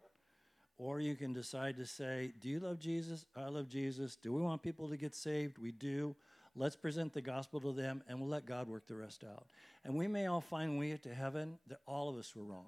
or you can decide to say, Do you love Jesus? I love Jesus. Do we want people to get saved? We do. Let's present the gospel to them and we'll let God work the rest out. And we may all find when we get to heaven that all of us were wrong.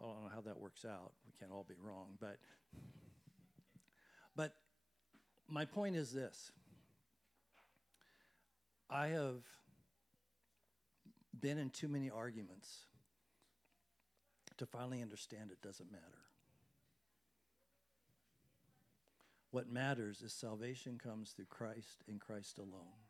I don't know how that works out. We can't all be wrong, but but my point is this. I have been in too many arguments to finally understand it doesn't matter. What matters is salvation comes through Christ and Christ alone.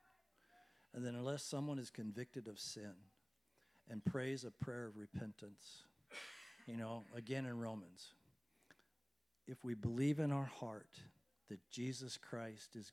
And then, unless someone is convicted of sin and prays a prayer of repentance, you know, again in Romans, if we believe in our heart that Jesus Christ is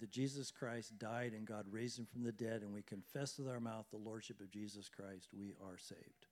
that Jesus Christ died and God raised him from the dead, and we confess with our mouth the Lordship of Jesus Christ, we are saved.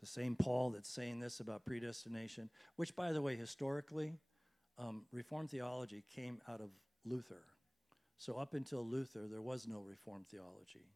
The same Paul that's saying this about predestination, which, by the way, historically, um, Reformed theology came out of Luther. So, up until Luther, there was no Reformed theology.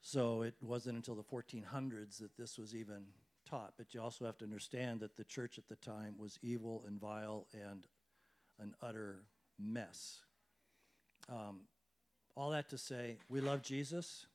So, it wasn't until the 1400s that this was even taught. But you also have to understand that the church at the time was evil and vile and an utter mess. Um, all that to say, we love Jesus.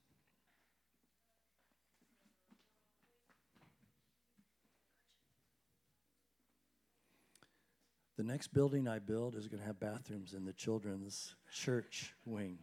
The next building I build is going to have bathrooms in the children's church wing.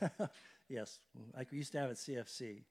yes, we used to have at CFC.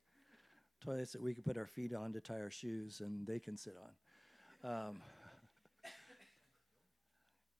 Toilets that we could put our feet on to tie our shoes and they can sit on. Um,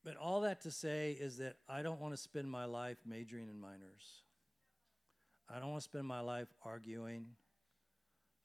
but all that to say is that I don't want to spend my life majoring in minors. I don't want to spend my life arguing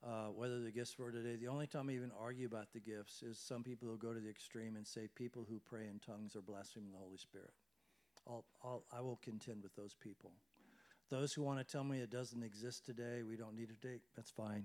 uh, whether the gifts were today. The only time I even argue about the gifts is some people who go to the extreme and say people who pray in tongues are blaspheming the Holy Spirit. I'll, I'll, I will contend with those people. Those who want to tell me it doesn't exist today, we don't need it today, that's fine.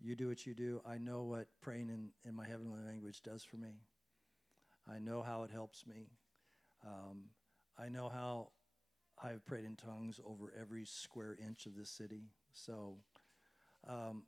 You do what you do. I know what praying in, in my heavenly language does for me. I know how it helps me. Um, I know how I've prayed in tongues over every square inch of this city. So, um,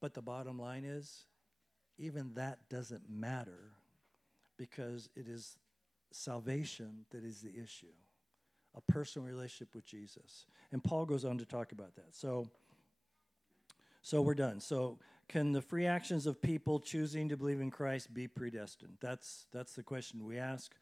but the bottom line is, even that doesn't matter because it is salvation that is the issue a personal relationship with Jesus. And Paul goes on to talk about that. So, so we're done. So, can the free actions of people choosing to believe in Christ be predestined? That's that's the question we ask.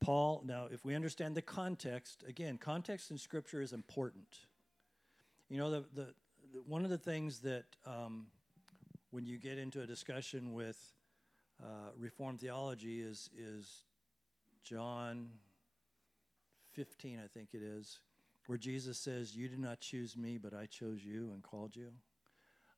Paul, now if we understand the context, again, context in scripture is important. You know, the, the, the one of the things that um, when you get into a discussion with uh, Reformed theology is is John 15, I think it is, where Jesus says, You did not choose me, but I chose you and called you.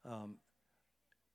Um,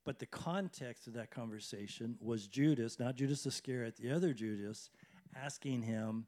but the context of that conversation was Judas, not Judas Iscariot, the other Judas, asking him,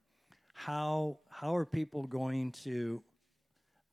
How, how are people going to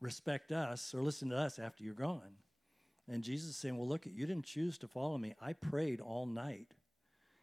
respect us or listen to us after you're gone? And Jesus is saying, Well, look, at you didn't choose to follow me. I prayed all night.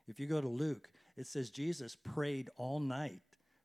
If you go to Luke, it says Jesus prayed all night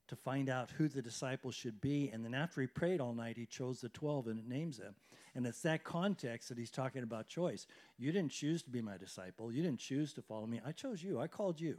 to find out who the disciples should be. And then after he prayed all night, he chose the 12 and it names them. And it's that context that he's talking about choice. You didn't choose to be my disciple. You didn't choose to follow me. I chose you. I called you.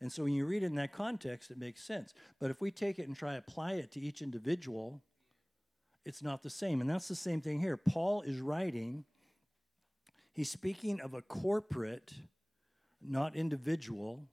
And so when you read it in that context, it makes sense. But if we take it and try to apply it to each individual, it's not the same. And that's the same thing here. Paul is writing, he's speaking of a corporate, not individual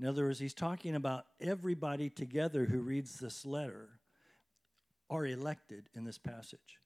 in other words, he's talking about everybody together who reads this letter are elected in this passage.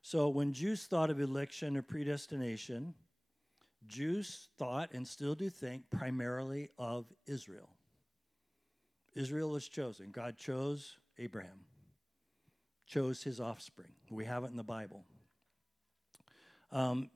So when Jews thought of election or predestination, Jews thought and still do think primarily of Israel. Israel was chosen. God chose Abraham, chose his offspring. We have it in the Bible. Um,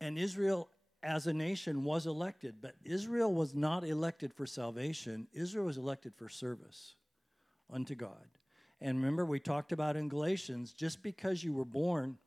and Israel as a nation was elected, but Israel was not elected for salvation. Israel was elected for service unto God. And remember, we talked about in Galatians just because you were born,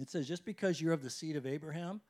it says, just because you're of the seed of Abraham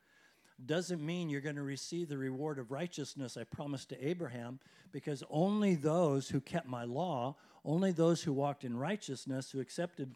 doesn't mean you're going to receive the reward of righteousness I promised to Abraham, because only those who kept my law, only those who walked in righteousness, who accepted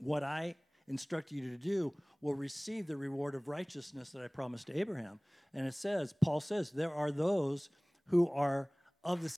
what I instructed you to do will receive the reward of righteousness that I promised to Abraham. And it says, Paul says, there are those who are of the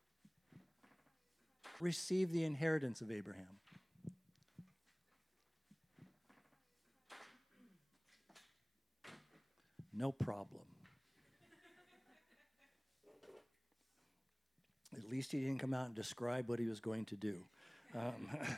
receive the inheritance of Abraham. No problem. At least he didn't come out and describe what he was going to do. Um,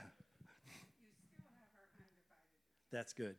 That's good.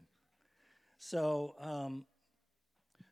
So, um,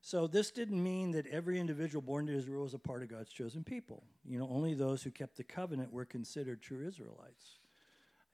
so this didn't mean that every individual born to Israel was a part of God's chosen people. You know, only those who kept the covenant were considered true Israelites.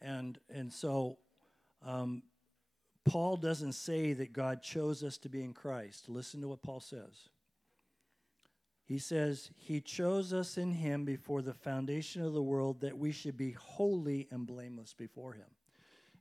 And and so, um, Paul doesn't say that God chose us to be in Christ. Listen to what Paul says. He says, He chose us in Him before the foundation of the world that we should be holy and blameless before Him.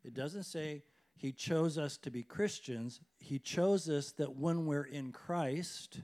It doesn't say he chose us to be Christians. He chose us that when we're in Christ,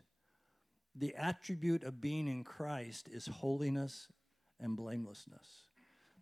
the attribute of being in Christ is holiness and blamelessness.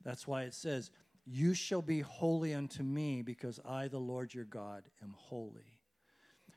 That's why it says, You shall be holy unto me, because I, the Lord your God, am holy.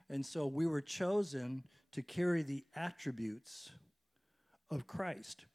And so we were chosen to carry the attributes of Christ.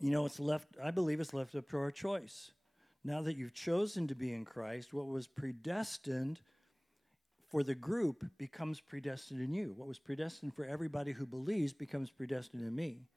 You know, it's left, I believe it's left up to our choice. Now that you've chosen to be in Christ, what was predestined for the group becomes predestined in you. What was predestined for everybody who believes becomes predestined in me.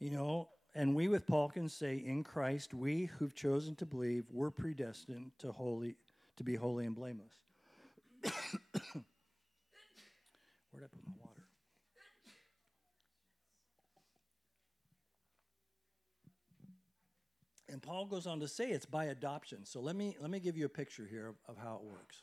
You know, and we with Paul can say, in Christ, we who've chosen to believe, we're predestined to holy to be holy and blameless. Where'd I put my water? And Paul goes on to say it's by adoption. So let me, let me give you a picture here of, of how it works.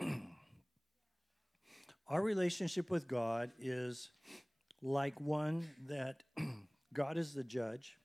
our relationship with God is like one that God is the judge.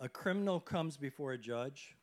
A criminal comes before a judge,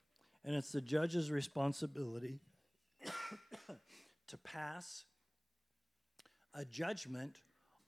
and it's the judge's responsibility to pass a judgment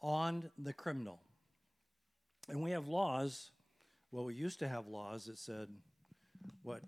on the criminal. And we have laws. Well, we used to have laws that said what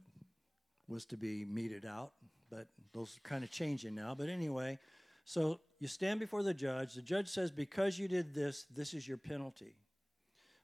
was to be meted out, but those are kind of changing now. But anyway, so you stand before the judge. The judge says, because you did this, this is your penalty.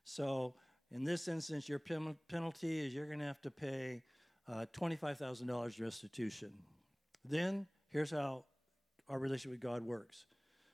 So in this instance, your pen- penalty is you're going to have to pay uh, $25,000 restitution. Then here's how our relationship with God works.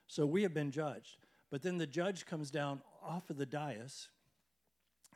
So we have been judged. But then the judge comes down off of the dais.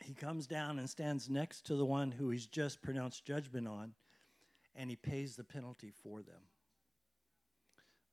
He comes down and stands next to the one who he's just pronounced judgment on, and he pays the penalty for them.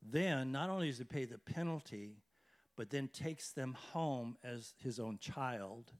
Then, not only does he pay the penalty, but then takes them home as his own child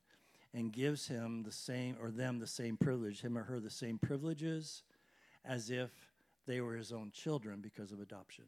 and gives him the same, or them the same privilege, him or her the same privileges as if they were his own children because of adoption.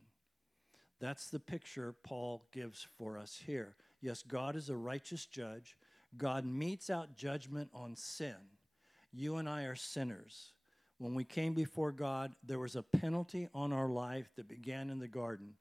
That's the picture Paul gives for us here. Yes, God is a righteous judge. God metes out judgment on sin. You and I are sinners. When we came before God, there was a penalty on our life that began in the garden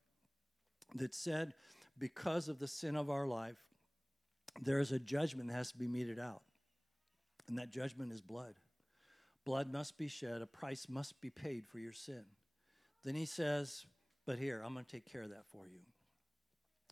that said, because of the sin of our life, there is a judgment that has to be meted out. And that judgment is blood. Blood must be shed, a price must be paid for your sin. Then he says, But here, I'm going to take care of that for you.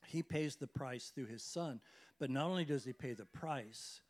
He pays the price through his son. But not only does he pay the price,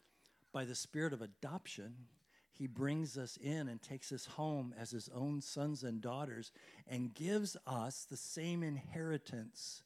by the spirit of adoption, he brings us in and takes us home as his own sons and daughters and gives us the same inheritance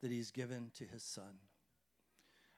that he's given to his son.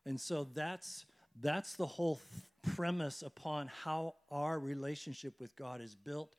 And so that's that's the whole th- premise upon how our relationship with God is built.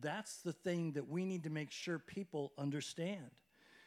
That's the thing that we need to make sure people understand.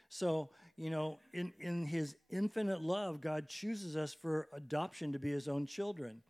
So, you know, in, in his infinite love, God chooses us for adoption to be his own children.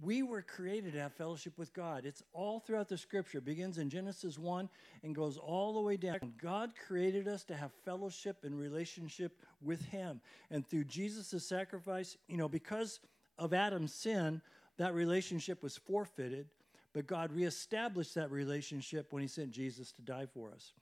We were created to have fellowship with God. It's all throughout the scripture. It begins in Genesis 1 and goes all the way down. God created us to have fellowship and relationship with him. And through Jesus' sacrifice, you know, because of Adam's sin, that relationship was forfeited, but God reestablished that relationship when he sent Jesus to die for us.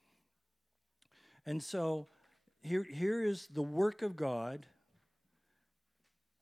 And so here, here is the work of God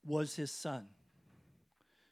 was his son.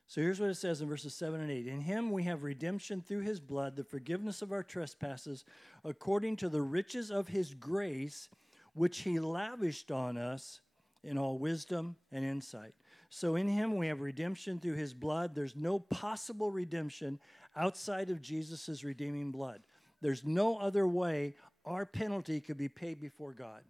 So here's what it says in verses 7 and 8. In him we have redemption through his blood, the forgiveness of our trespasses, according to the riches of his grace, which he lavished on us in all wisdom and insight. So in him we have redemption through his blood. There's no possible redemption outside of Jesus' redeeming blood. There's no other way our penalty could be paid before God.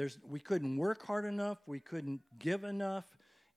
There's, we couldn't work hard enough. We couldn't give enough.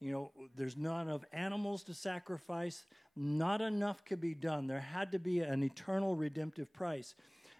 You know, there's not enough animals to sacrifice. Not enough could be done. There had to be an eternal redemptive price.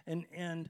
And, and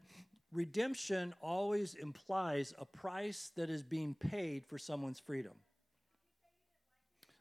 redemption always implies a price that is being paid for someone's freedom.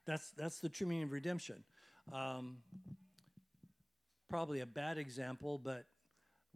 That's, that's the true meaning of redemption. Um, probably a bad example, but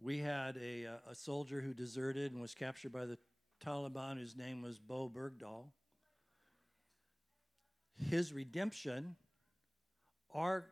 we had a, a soldier who deserted and was captured by the Taliban whose name was Bowe Bergdahl. His redemption, our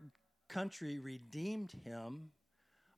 country redeemed him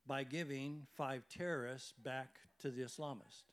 by giving five terrorists back to the Islamists.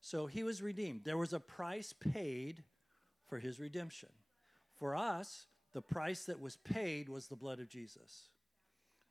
So he was redeemed. There was a price paid for his redemption. For us, the price that was paid was the blood of Jesus.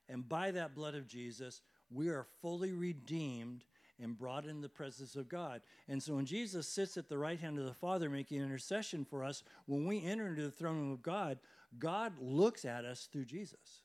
And by that blood of Jesus, we are fully redeemed and brought in the presence of God. And so when Jesus sits at the right hand of the Father making intercession for us, when we enter into the throne room of God, God looks at us through Jesus.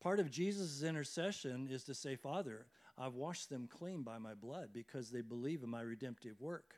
Part of Jesus' intercession is to say, Father, I've washed them clean by my blood because they believe in my redemptive work.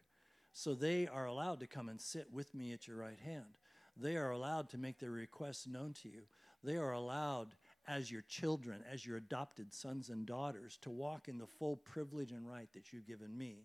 So they are allowed to come and sit with me at your right hand. They are allowed to make their requests known to you. They are allowed, as your children, as your adopted sons and daughters, to walk in the full privilege and right that you've given me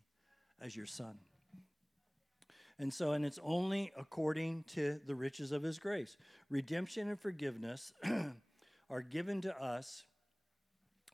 as your son. And so, and it's only according to the riches of his grace. Redemption and forgiveness are given to us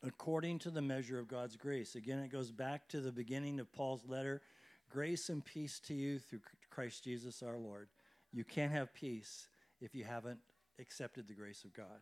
according to the measure of God's grace. Again, it goes back to the beginning of Paul's letter Grace and peace to you through Christ Jesus our Lord. You can't have peace if you haven't accepted the grace of God.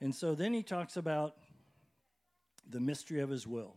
And so then he talks about the mystery of his will.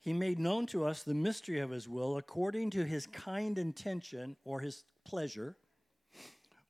He made known to us the mystery of his will according to his kind intention or his pleasure,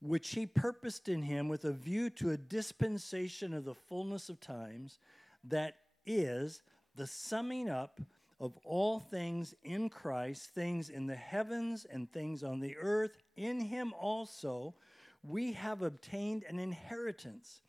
which he purposed in him with a view to a dispensation of the fullness of times, that is the summing up of all things in Christ, things in the heavens and things on the earth. In him also we have obtained an inheritance,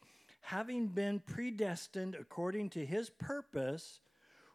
having been predestined according to his purpose,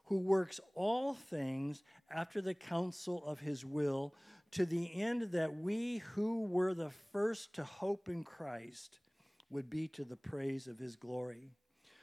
who works all things after the counsel of his will, to the end that we who were the first to hope in Christ would be to the praise of his glory.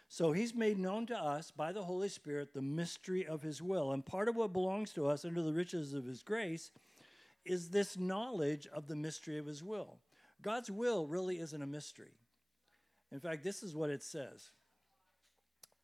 So he's made known to us by the Holy Spirit the mystery of his will. And part of what belongs to us under the riches of his grace is this knowledge of the mystery of his will. God's will really isn't a mystery. In fact, this is what it says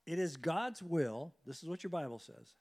It is God's will, this is what your Bible says.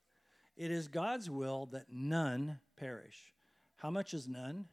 It is God's will that none perish. How much is none?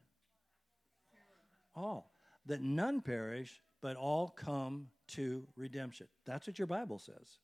All. That none perish, but all come to redemption. That's what your Bible says.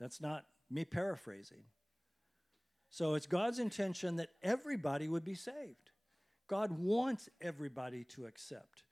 That's not me paraphrasing. So it's God's intention that everybody would be saved. God wants everybody to accept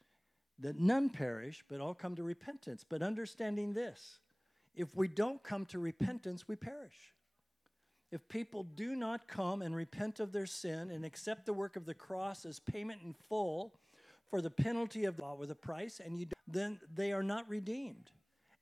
that none perish, but all come to repentance. But understanding this, if we don't come to repentance, we perish. If people do not come and repent of their sin and accept the work of the cross as payment in full for the penalty of the law with a price, and you then they are not redeemed.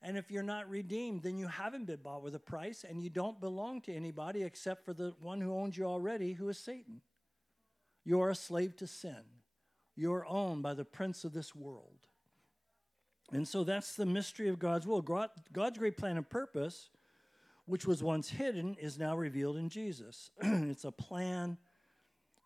And if you're not redeemed, then you haven't been bought with a price and you don't belong to anybody except for the one who owns you already, who is Satan. You are a slave to sin. You're owned by the prince of this world. And so that's the mystery of God's will. God's great plan and purpose, which was once hidden, is now revealed in Jesus. it's a plan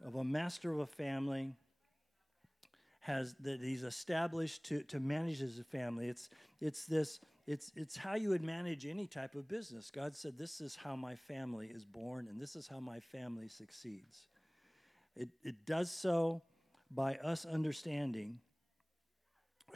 of a master of a family has that he's established to, to manage his family. It's it's this it's, it's how you would manage any type of business. God said, This is how my family is born, and this is how my family succeeds. It, it does so by us understanding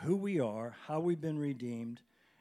who we are, how we've been redeemed,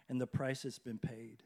and the price that's been paid.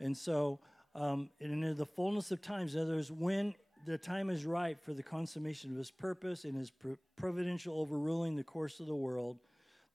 And so, um, and in the fullness of times, in other words, when the time is right for the consummation of his purpose and his providential overruling the course of the world,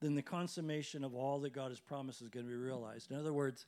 then the consummation of all that God has promised is going to be realized. In other words,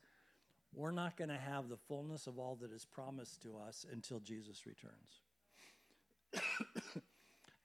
we're not going to have the fullness of all that is promised to us until Jesus returns.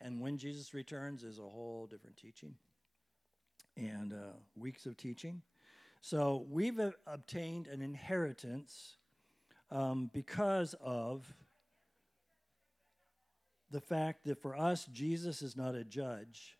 And when Jesus returns is a whole different teaching and uh, weeks of teaching. So we've uh, obtained an inheritance um, because of the fact that for us, Jesus is not a judge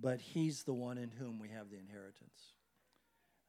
but he's the one in whom we have the inheritance.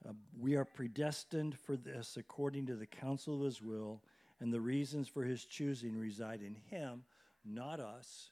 Uh, we are predestined for this according to the counsel of his will, and the reasons for his choosing reside in him, not us.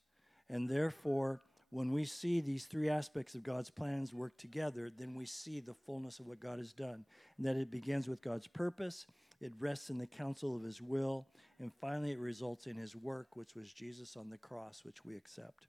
And therefore, when we see these three aspects of God's plans work together, then we see the fullness of what God has done. And that it begins with God's purpose, it rests in the counsel of his will, and finally it results in his work, which was Jesus on the cross, which we accept.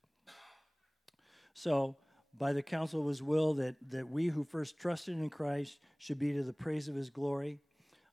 So, by the counsel of his will that, that we who first trusted in Christ should be to the praise of his glory.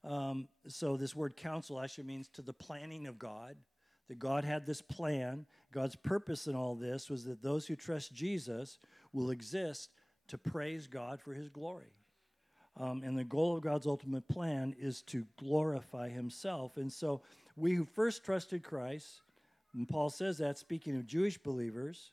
Um, so, this word counsel actually means to the planning of God. That God had this plan. God's purpose in all this was that those who trust Jesus will exist to praise God for his glory. Um, and the goal of God's ultimate plan is to glorify himself. And so, we who first trusted Christ, and Paul says that speaking of Jewish believers,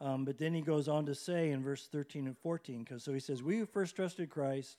um, but then he goes on to say in verse 13 and 14, because so he says, We who first trusted Christ.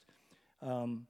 Um,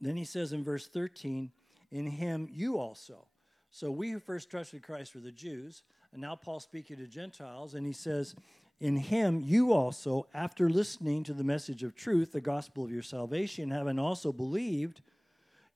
then he says in verse 13, In him you also. So we who first trusted Christ were the Jews. And now Paul's speaking to Gentiles, and he says, In him you also, after listening to the message of truth, the gospel of your salvation, having also believed,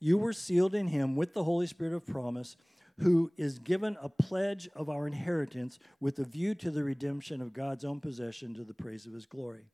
you were sealed in him with the Holy Spirit of promise who is given a pledge of our inheritance with a view to the redemption of God's own possession to the praise of his glory.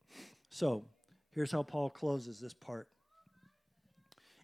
So, here's how Paul closes this part.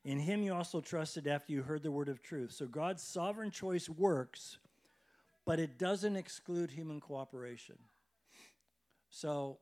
In him you also trusted after you heard the word of truth. So, God's sovereign choice works but it doesn't exclude human cooperation. So,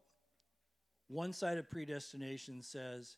one side of predestination says,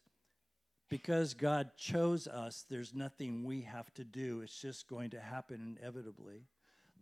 because God chose us, there's nothing we have to do. It's just going to happen inevitably.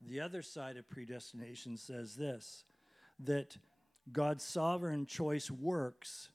The other side of predestination says this that God's sovereign choice works,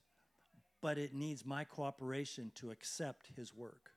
but it needs my cooperation to accept his work.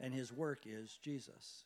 And his work is Jesus.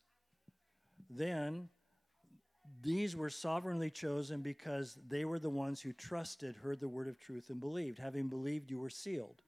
Then, these were sovereignly chosen because they were the ones who trusted, heard the word of truth, and believed. Having believed, you were sealed.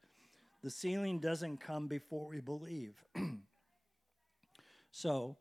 The sealing doesn't come before we believe. so,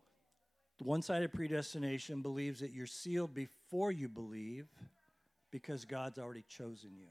one side of predestination believes that you're sealed before you believe because God's already chosen you.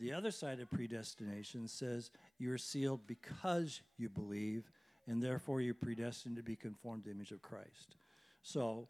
The other side of predestination says you're sealed because you believe, and therefore you're predestined to be conformed to the image of Christ. So,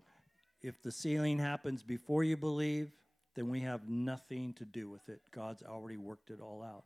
if the sealing happens before you believe, then we have nothing to do with it. God's already worked it all out.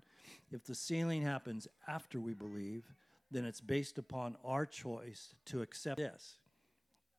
If the sealing happens after we believe, then it's based upon our choice to accept this,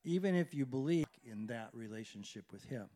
even if you believe in that relationship with Him.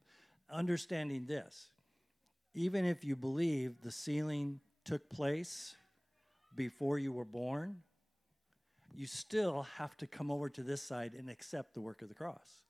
Understanding this, even if you believe the sealing took place before you were born, you still have to come over to this side and accept the work of the cross.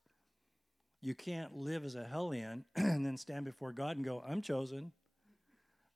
You can't live as a hellion and then stand before God and go, I'm chosen.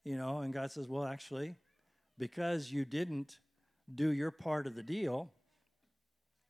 You know, and God says, Well, actually, because you didn't do your part of the deal,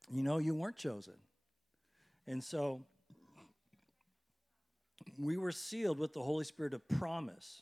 you know, you weren't chosen. And so we were sealed with the Holy Spirit of promise.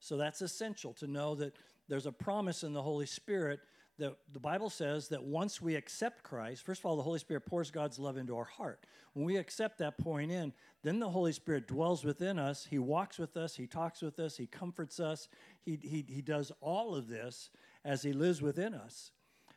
So that's essential to know that there's a promise in the Holy Spirit that the Bible says that once we accept Christ, first of all, the Holy Spirit pours God's love into our heart. When we accept that pouring in, then the Holy Spirit dwells within us. He walks with us, He talks with us, He comforts us. He, he, he does all of this as He lives within us.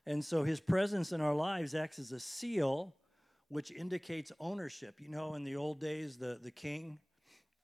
And so His presence in our lives acts as a seal which indicates ownership. You know, in the old days, the, the king,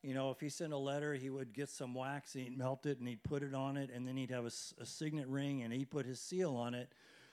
you know, if he sent a letter, he would get some wax and he'd melt it and he'd put it on it, and then he'd have a, a signet ring and he'd put his seal on it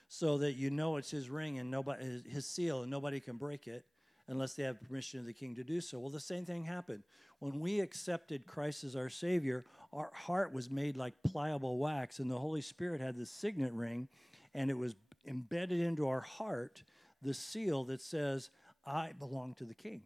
so that you know it's his ring and nobody his, his seal and nobody can break it unless they have permission of the king to do so. Well, the same thing happened. When we accepted Christ as our Savior, our heart was made like pliable wax, and the Holy Spirit had the signet ring, and it was embedded into our heart the seal that says, I belong to the king.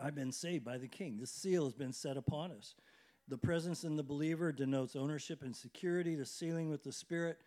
I've been saved by the king. The seal has been set upon us. The presence in the believer denotes ownership and security. The sealing with the Spirit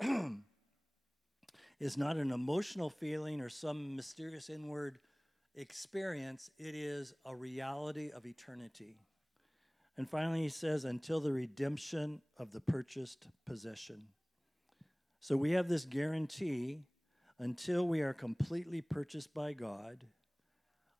is not an emotional feeling or some mysterious inward experience, it is a reality of eternity. And finally, he says, until the redemption of the purchased possession. So we have this guarantee until we are completely purchased by God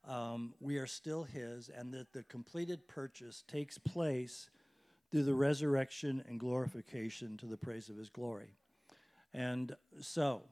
um, we are still His, and that the completed purchase takes place through the resurrection and glorification to the praise of His glory. And so,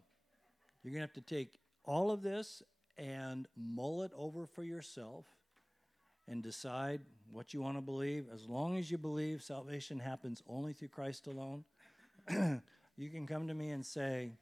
you're going to have to take all of this and mull it over for yourself and decide what you want to believe. As long as you believe salvation happens only through Christ alone, you can come to me and say,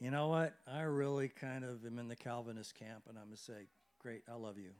you know what? I really kind of am in the Calvinist camp, and I'm going to say, great, I love you.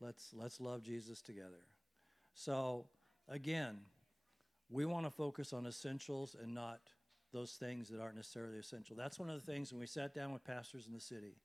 Let's, let's love Jesus together. So, again, we want to focus on essentials and not those things that aren't necessarily essential. That's one of the things when we sat down with pastors in the city.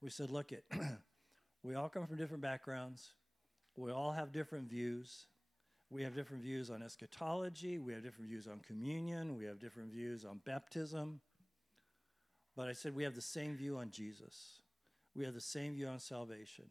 We said, look, it, we all come from different backgrounds. We all have different views. We have different views on eschatology. We have different views on communion. We have different views on baptism. But I said we have the same view on Jesus. We have the same view on salvation.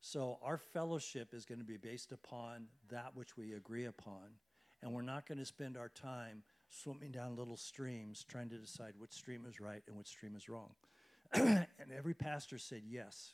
So our fellowship is going to be based upon that which we agree upon. And we're not going to spend our time swimming down little streams trying to decide which stream is right and which stream is wrong. and every pastor said, yes.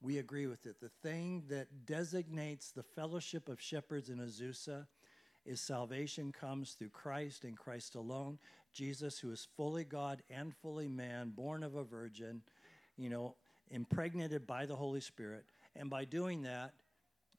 We agree with it. The thing that designates the fellowship of shepherds in Azusa is salvation comes through Christ and Christ alone. Jesus, who is fully God and fully man, born of a virgin, you know, impregnated by the Holy Spirit. And by doing that,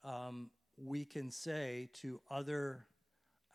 um, we can say to other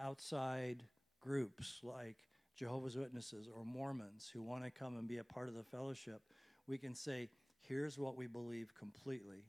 outside groups like Jehovah's Witnesses or Mormons who want to come and be a part of the fellowship, we can say, here's what we believe completely.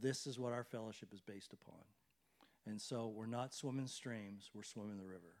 This is what our fellowship is based upon. And so we're not swimming streams, we're swimming the river.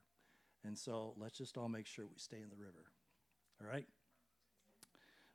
And so let's just all make sure we stay in the river. All right?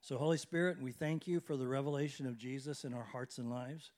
So, Holy Spirit, we thank you for the revelation of Jesus in our hearts and lives.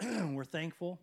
we're thankful.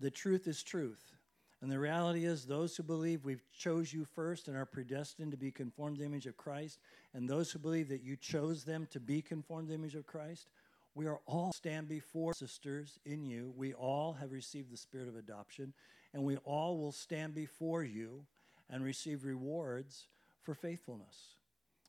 The truth is truth. And the reality is, those who believe we've chose you first and are predestined to be conformed to the image of Christ, and those who believe that you chose them to be conformed to the image of Christ, we are all stand before sisters in you. We all have received the spirit of adoption, and we all will stand before you and receive rewards for faithfulness.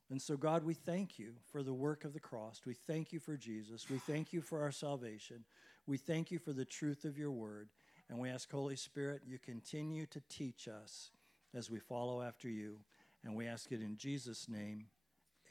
And so, God, we thank you for the work of the cross. We thank you for Jesus. We thank you for our salvation. We thank you for the truth of your word. And we ask, Holy Spirit, you continue to teach us as we follow after you. And we ask it in Jesus' name.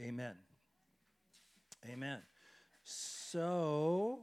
Amen. Amen. So,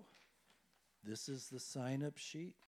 this is the sign up sheet.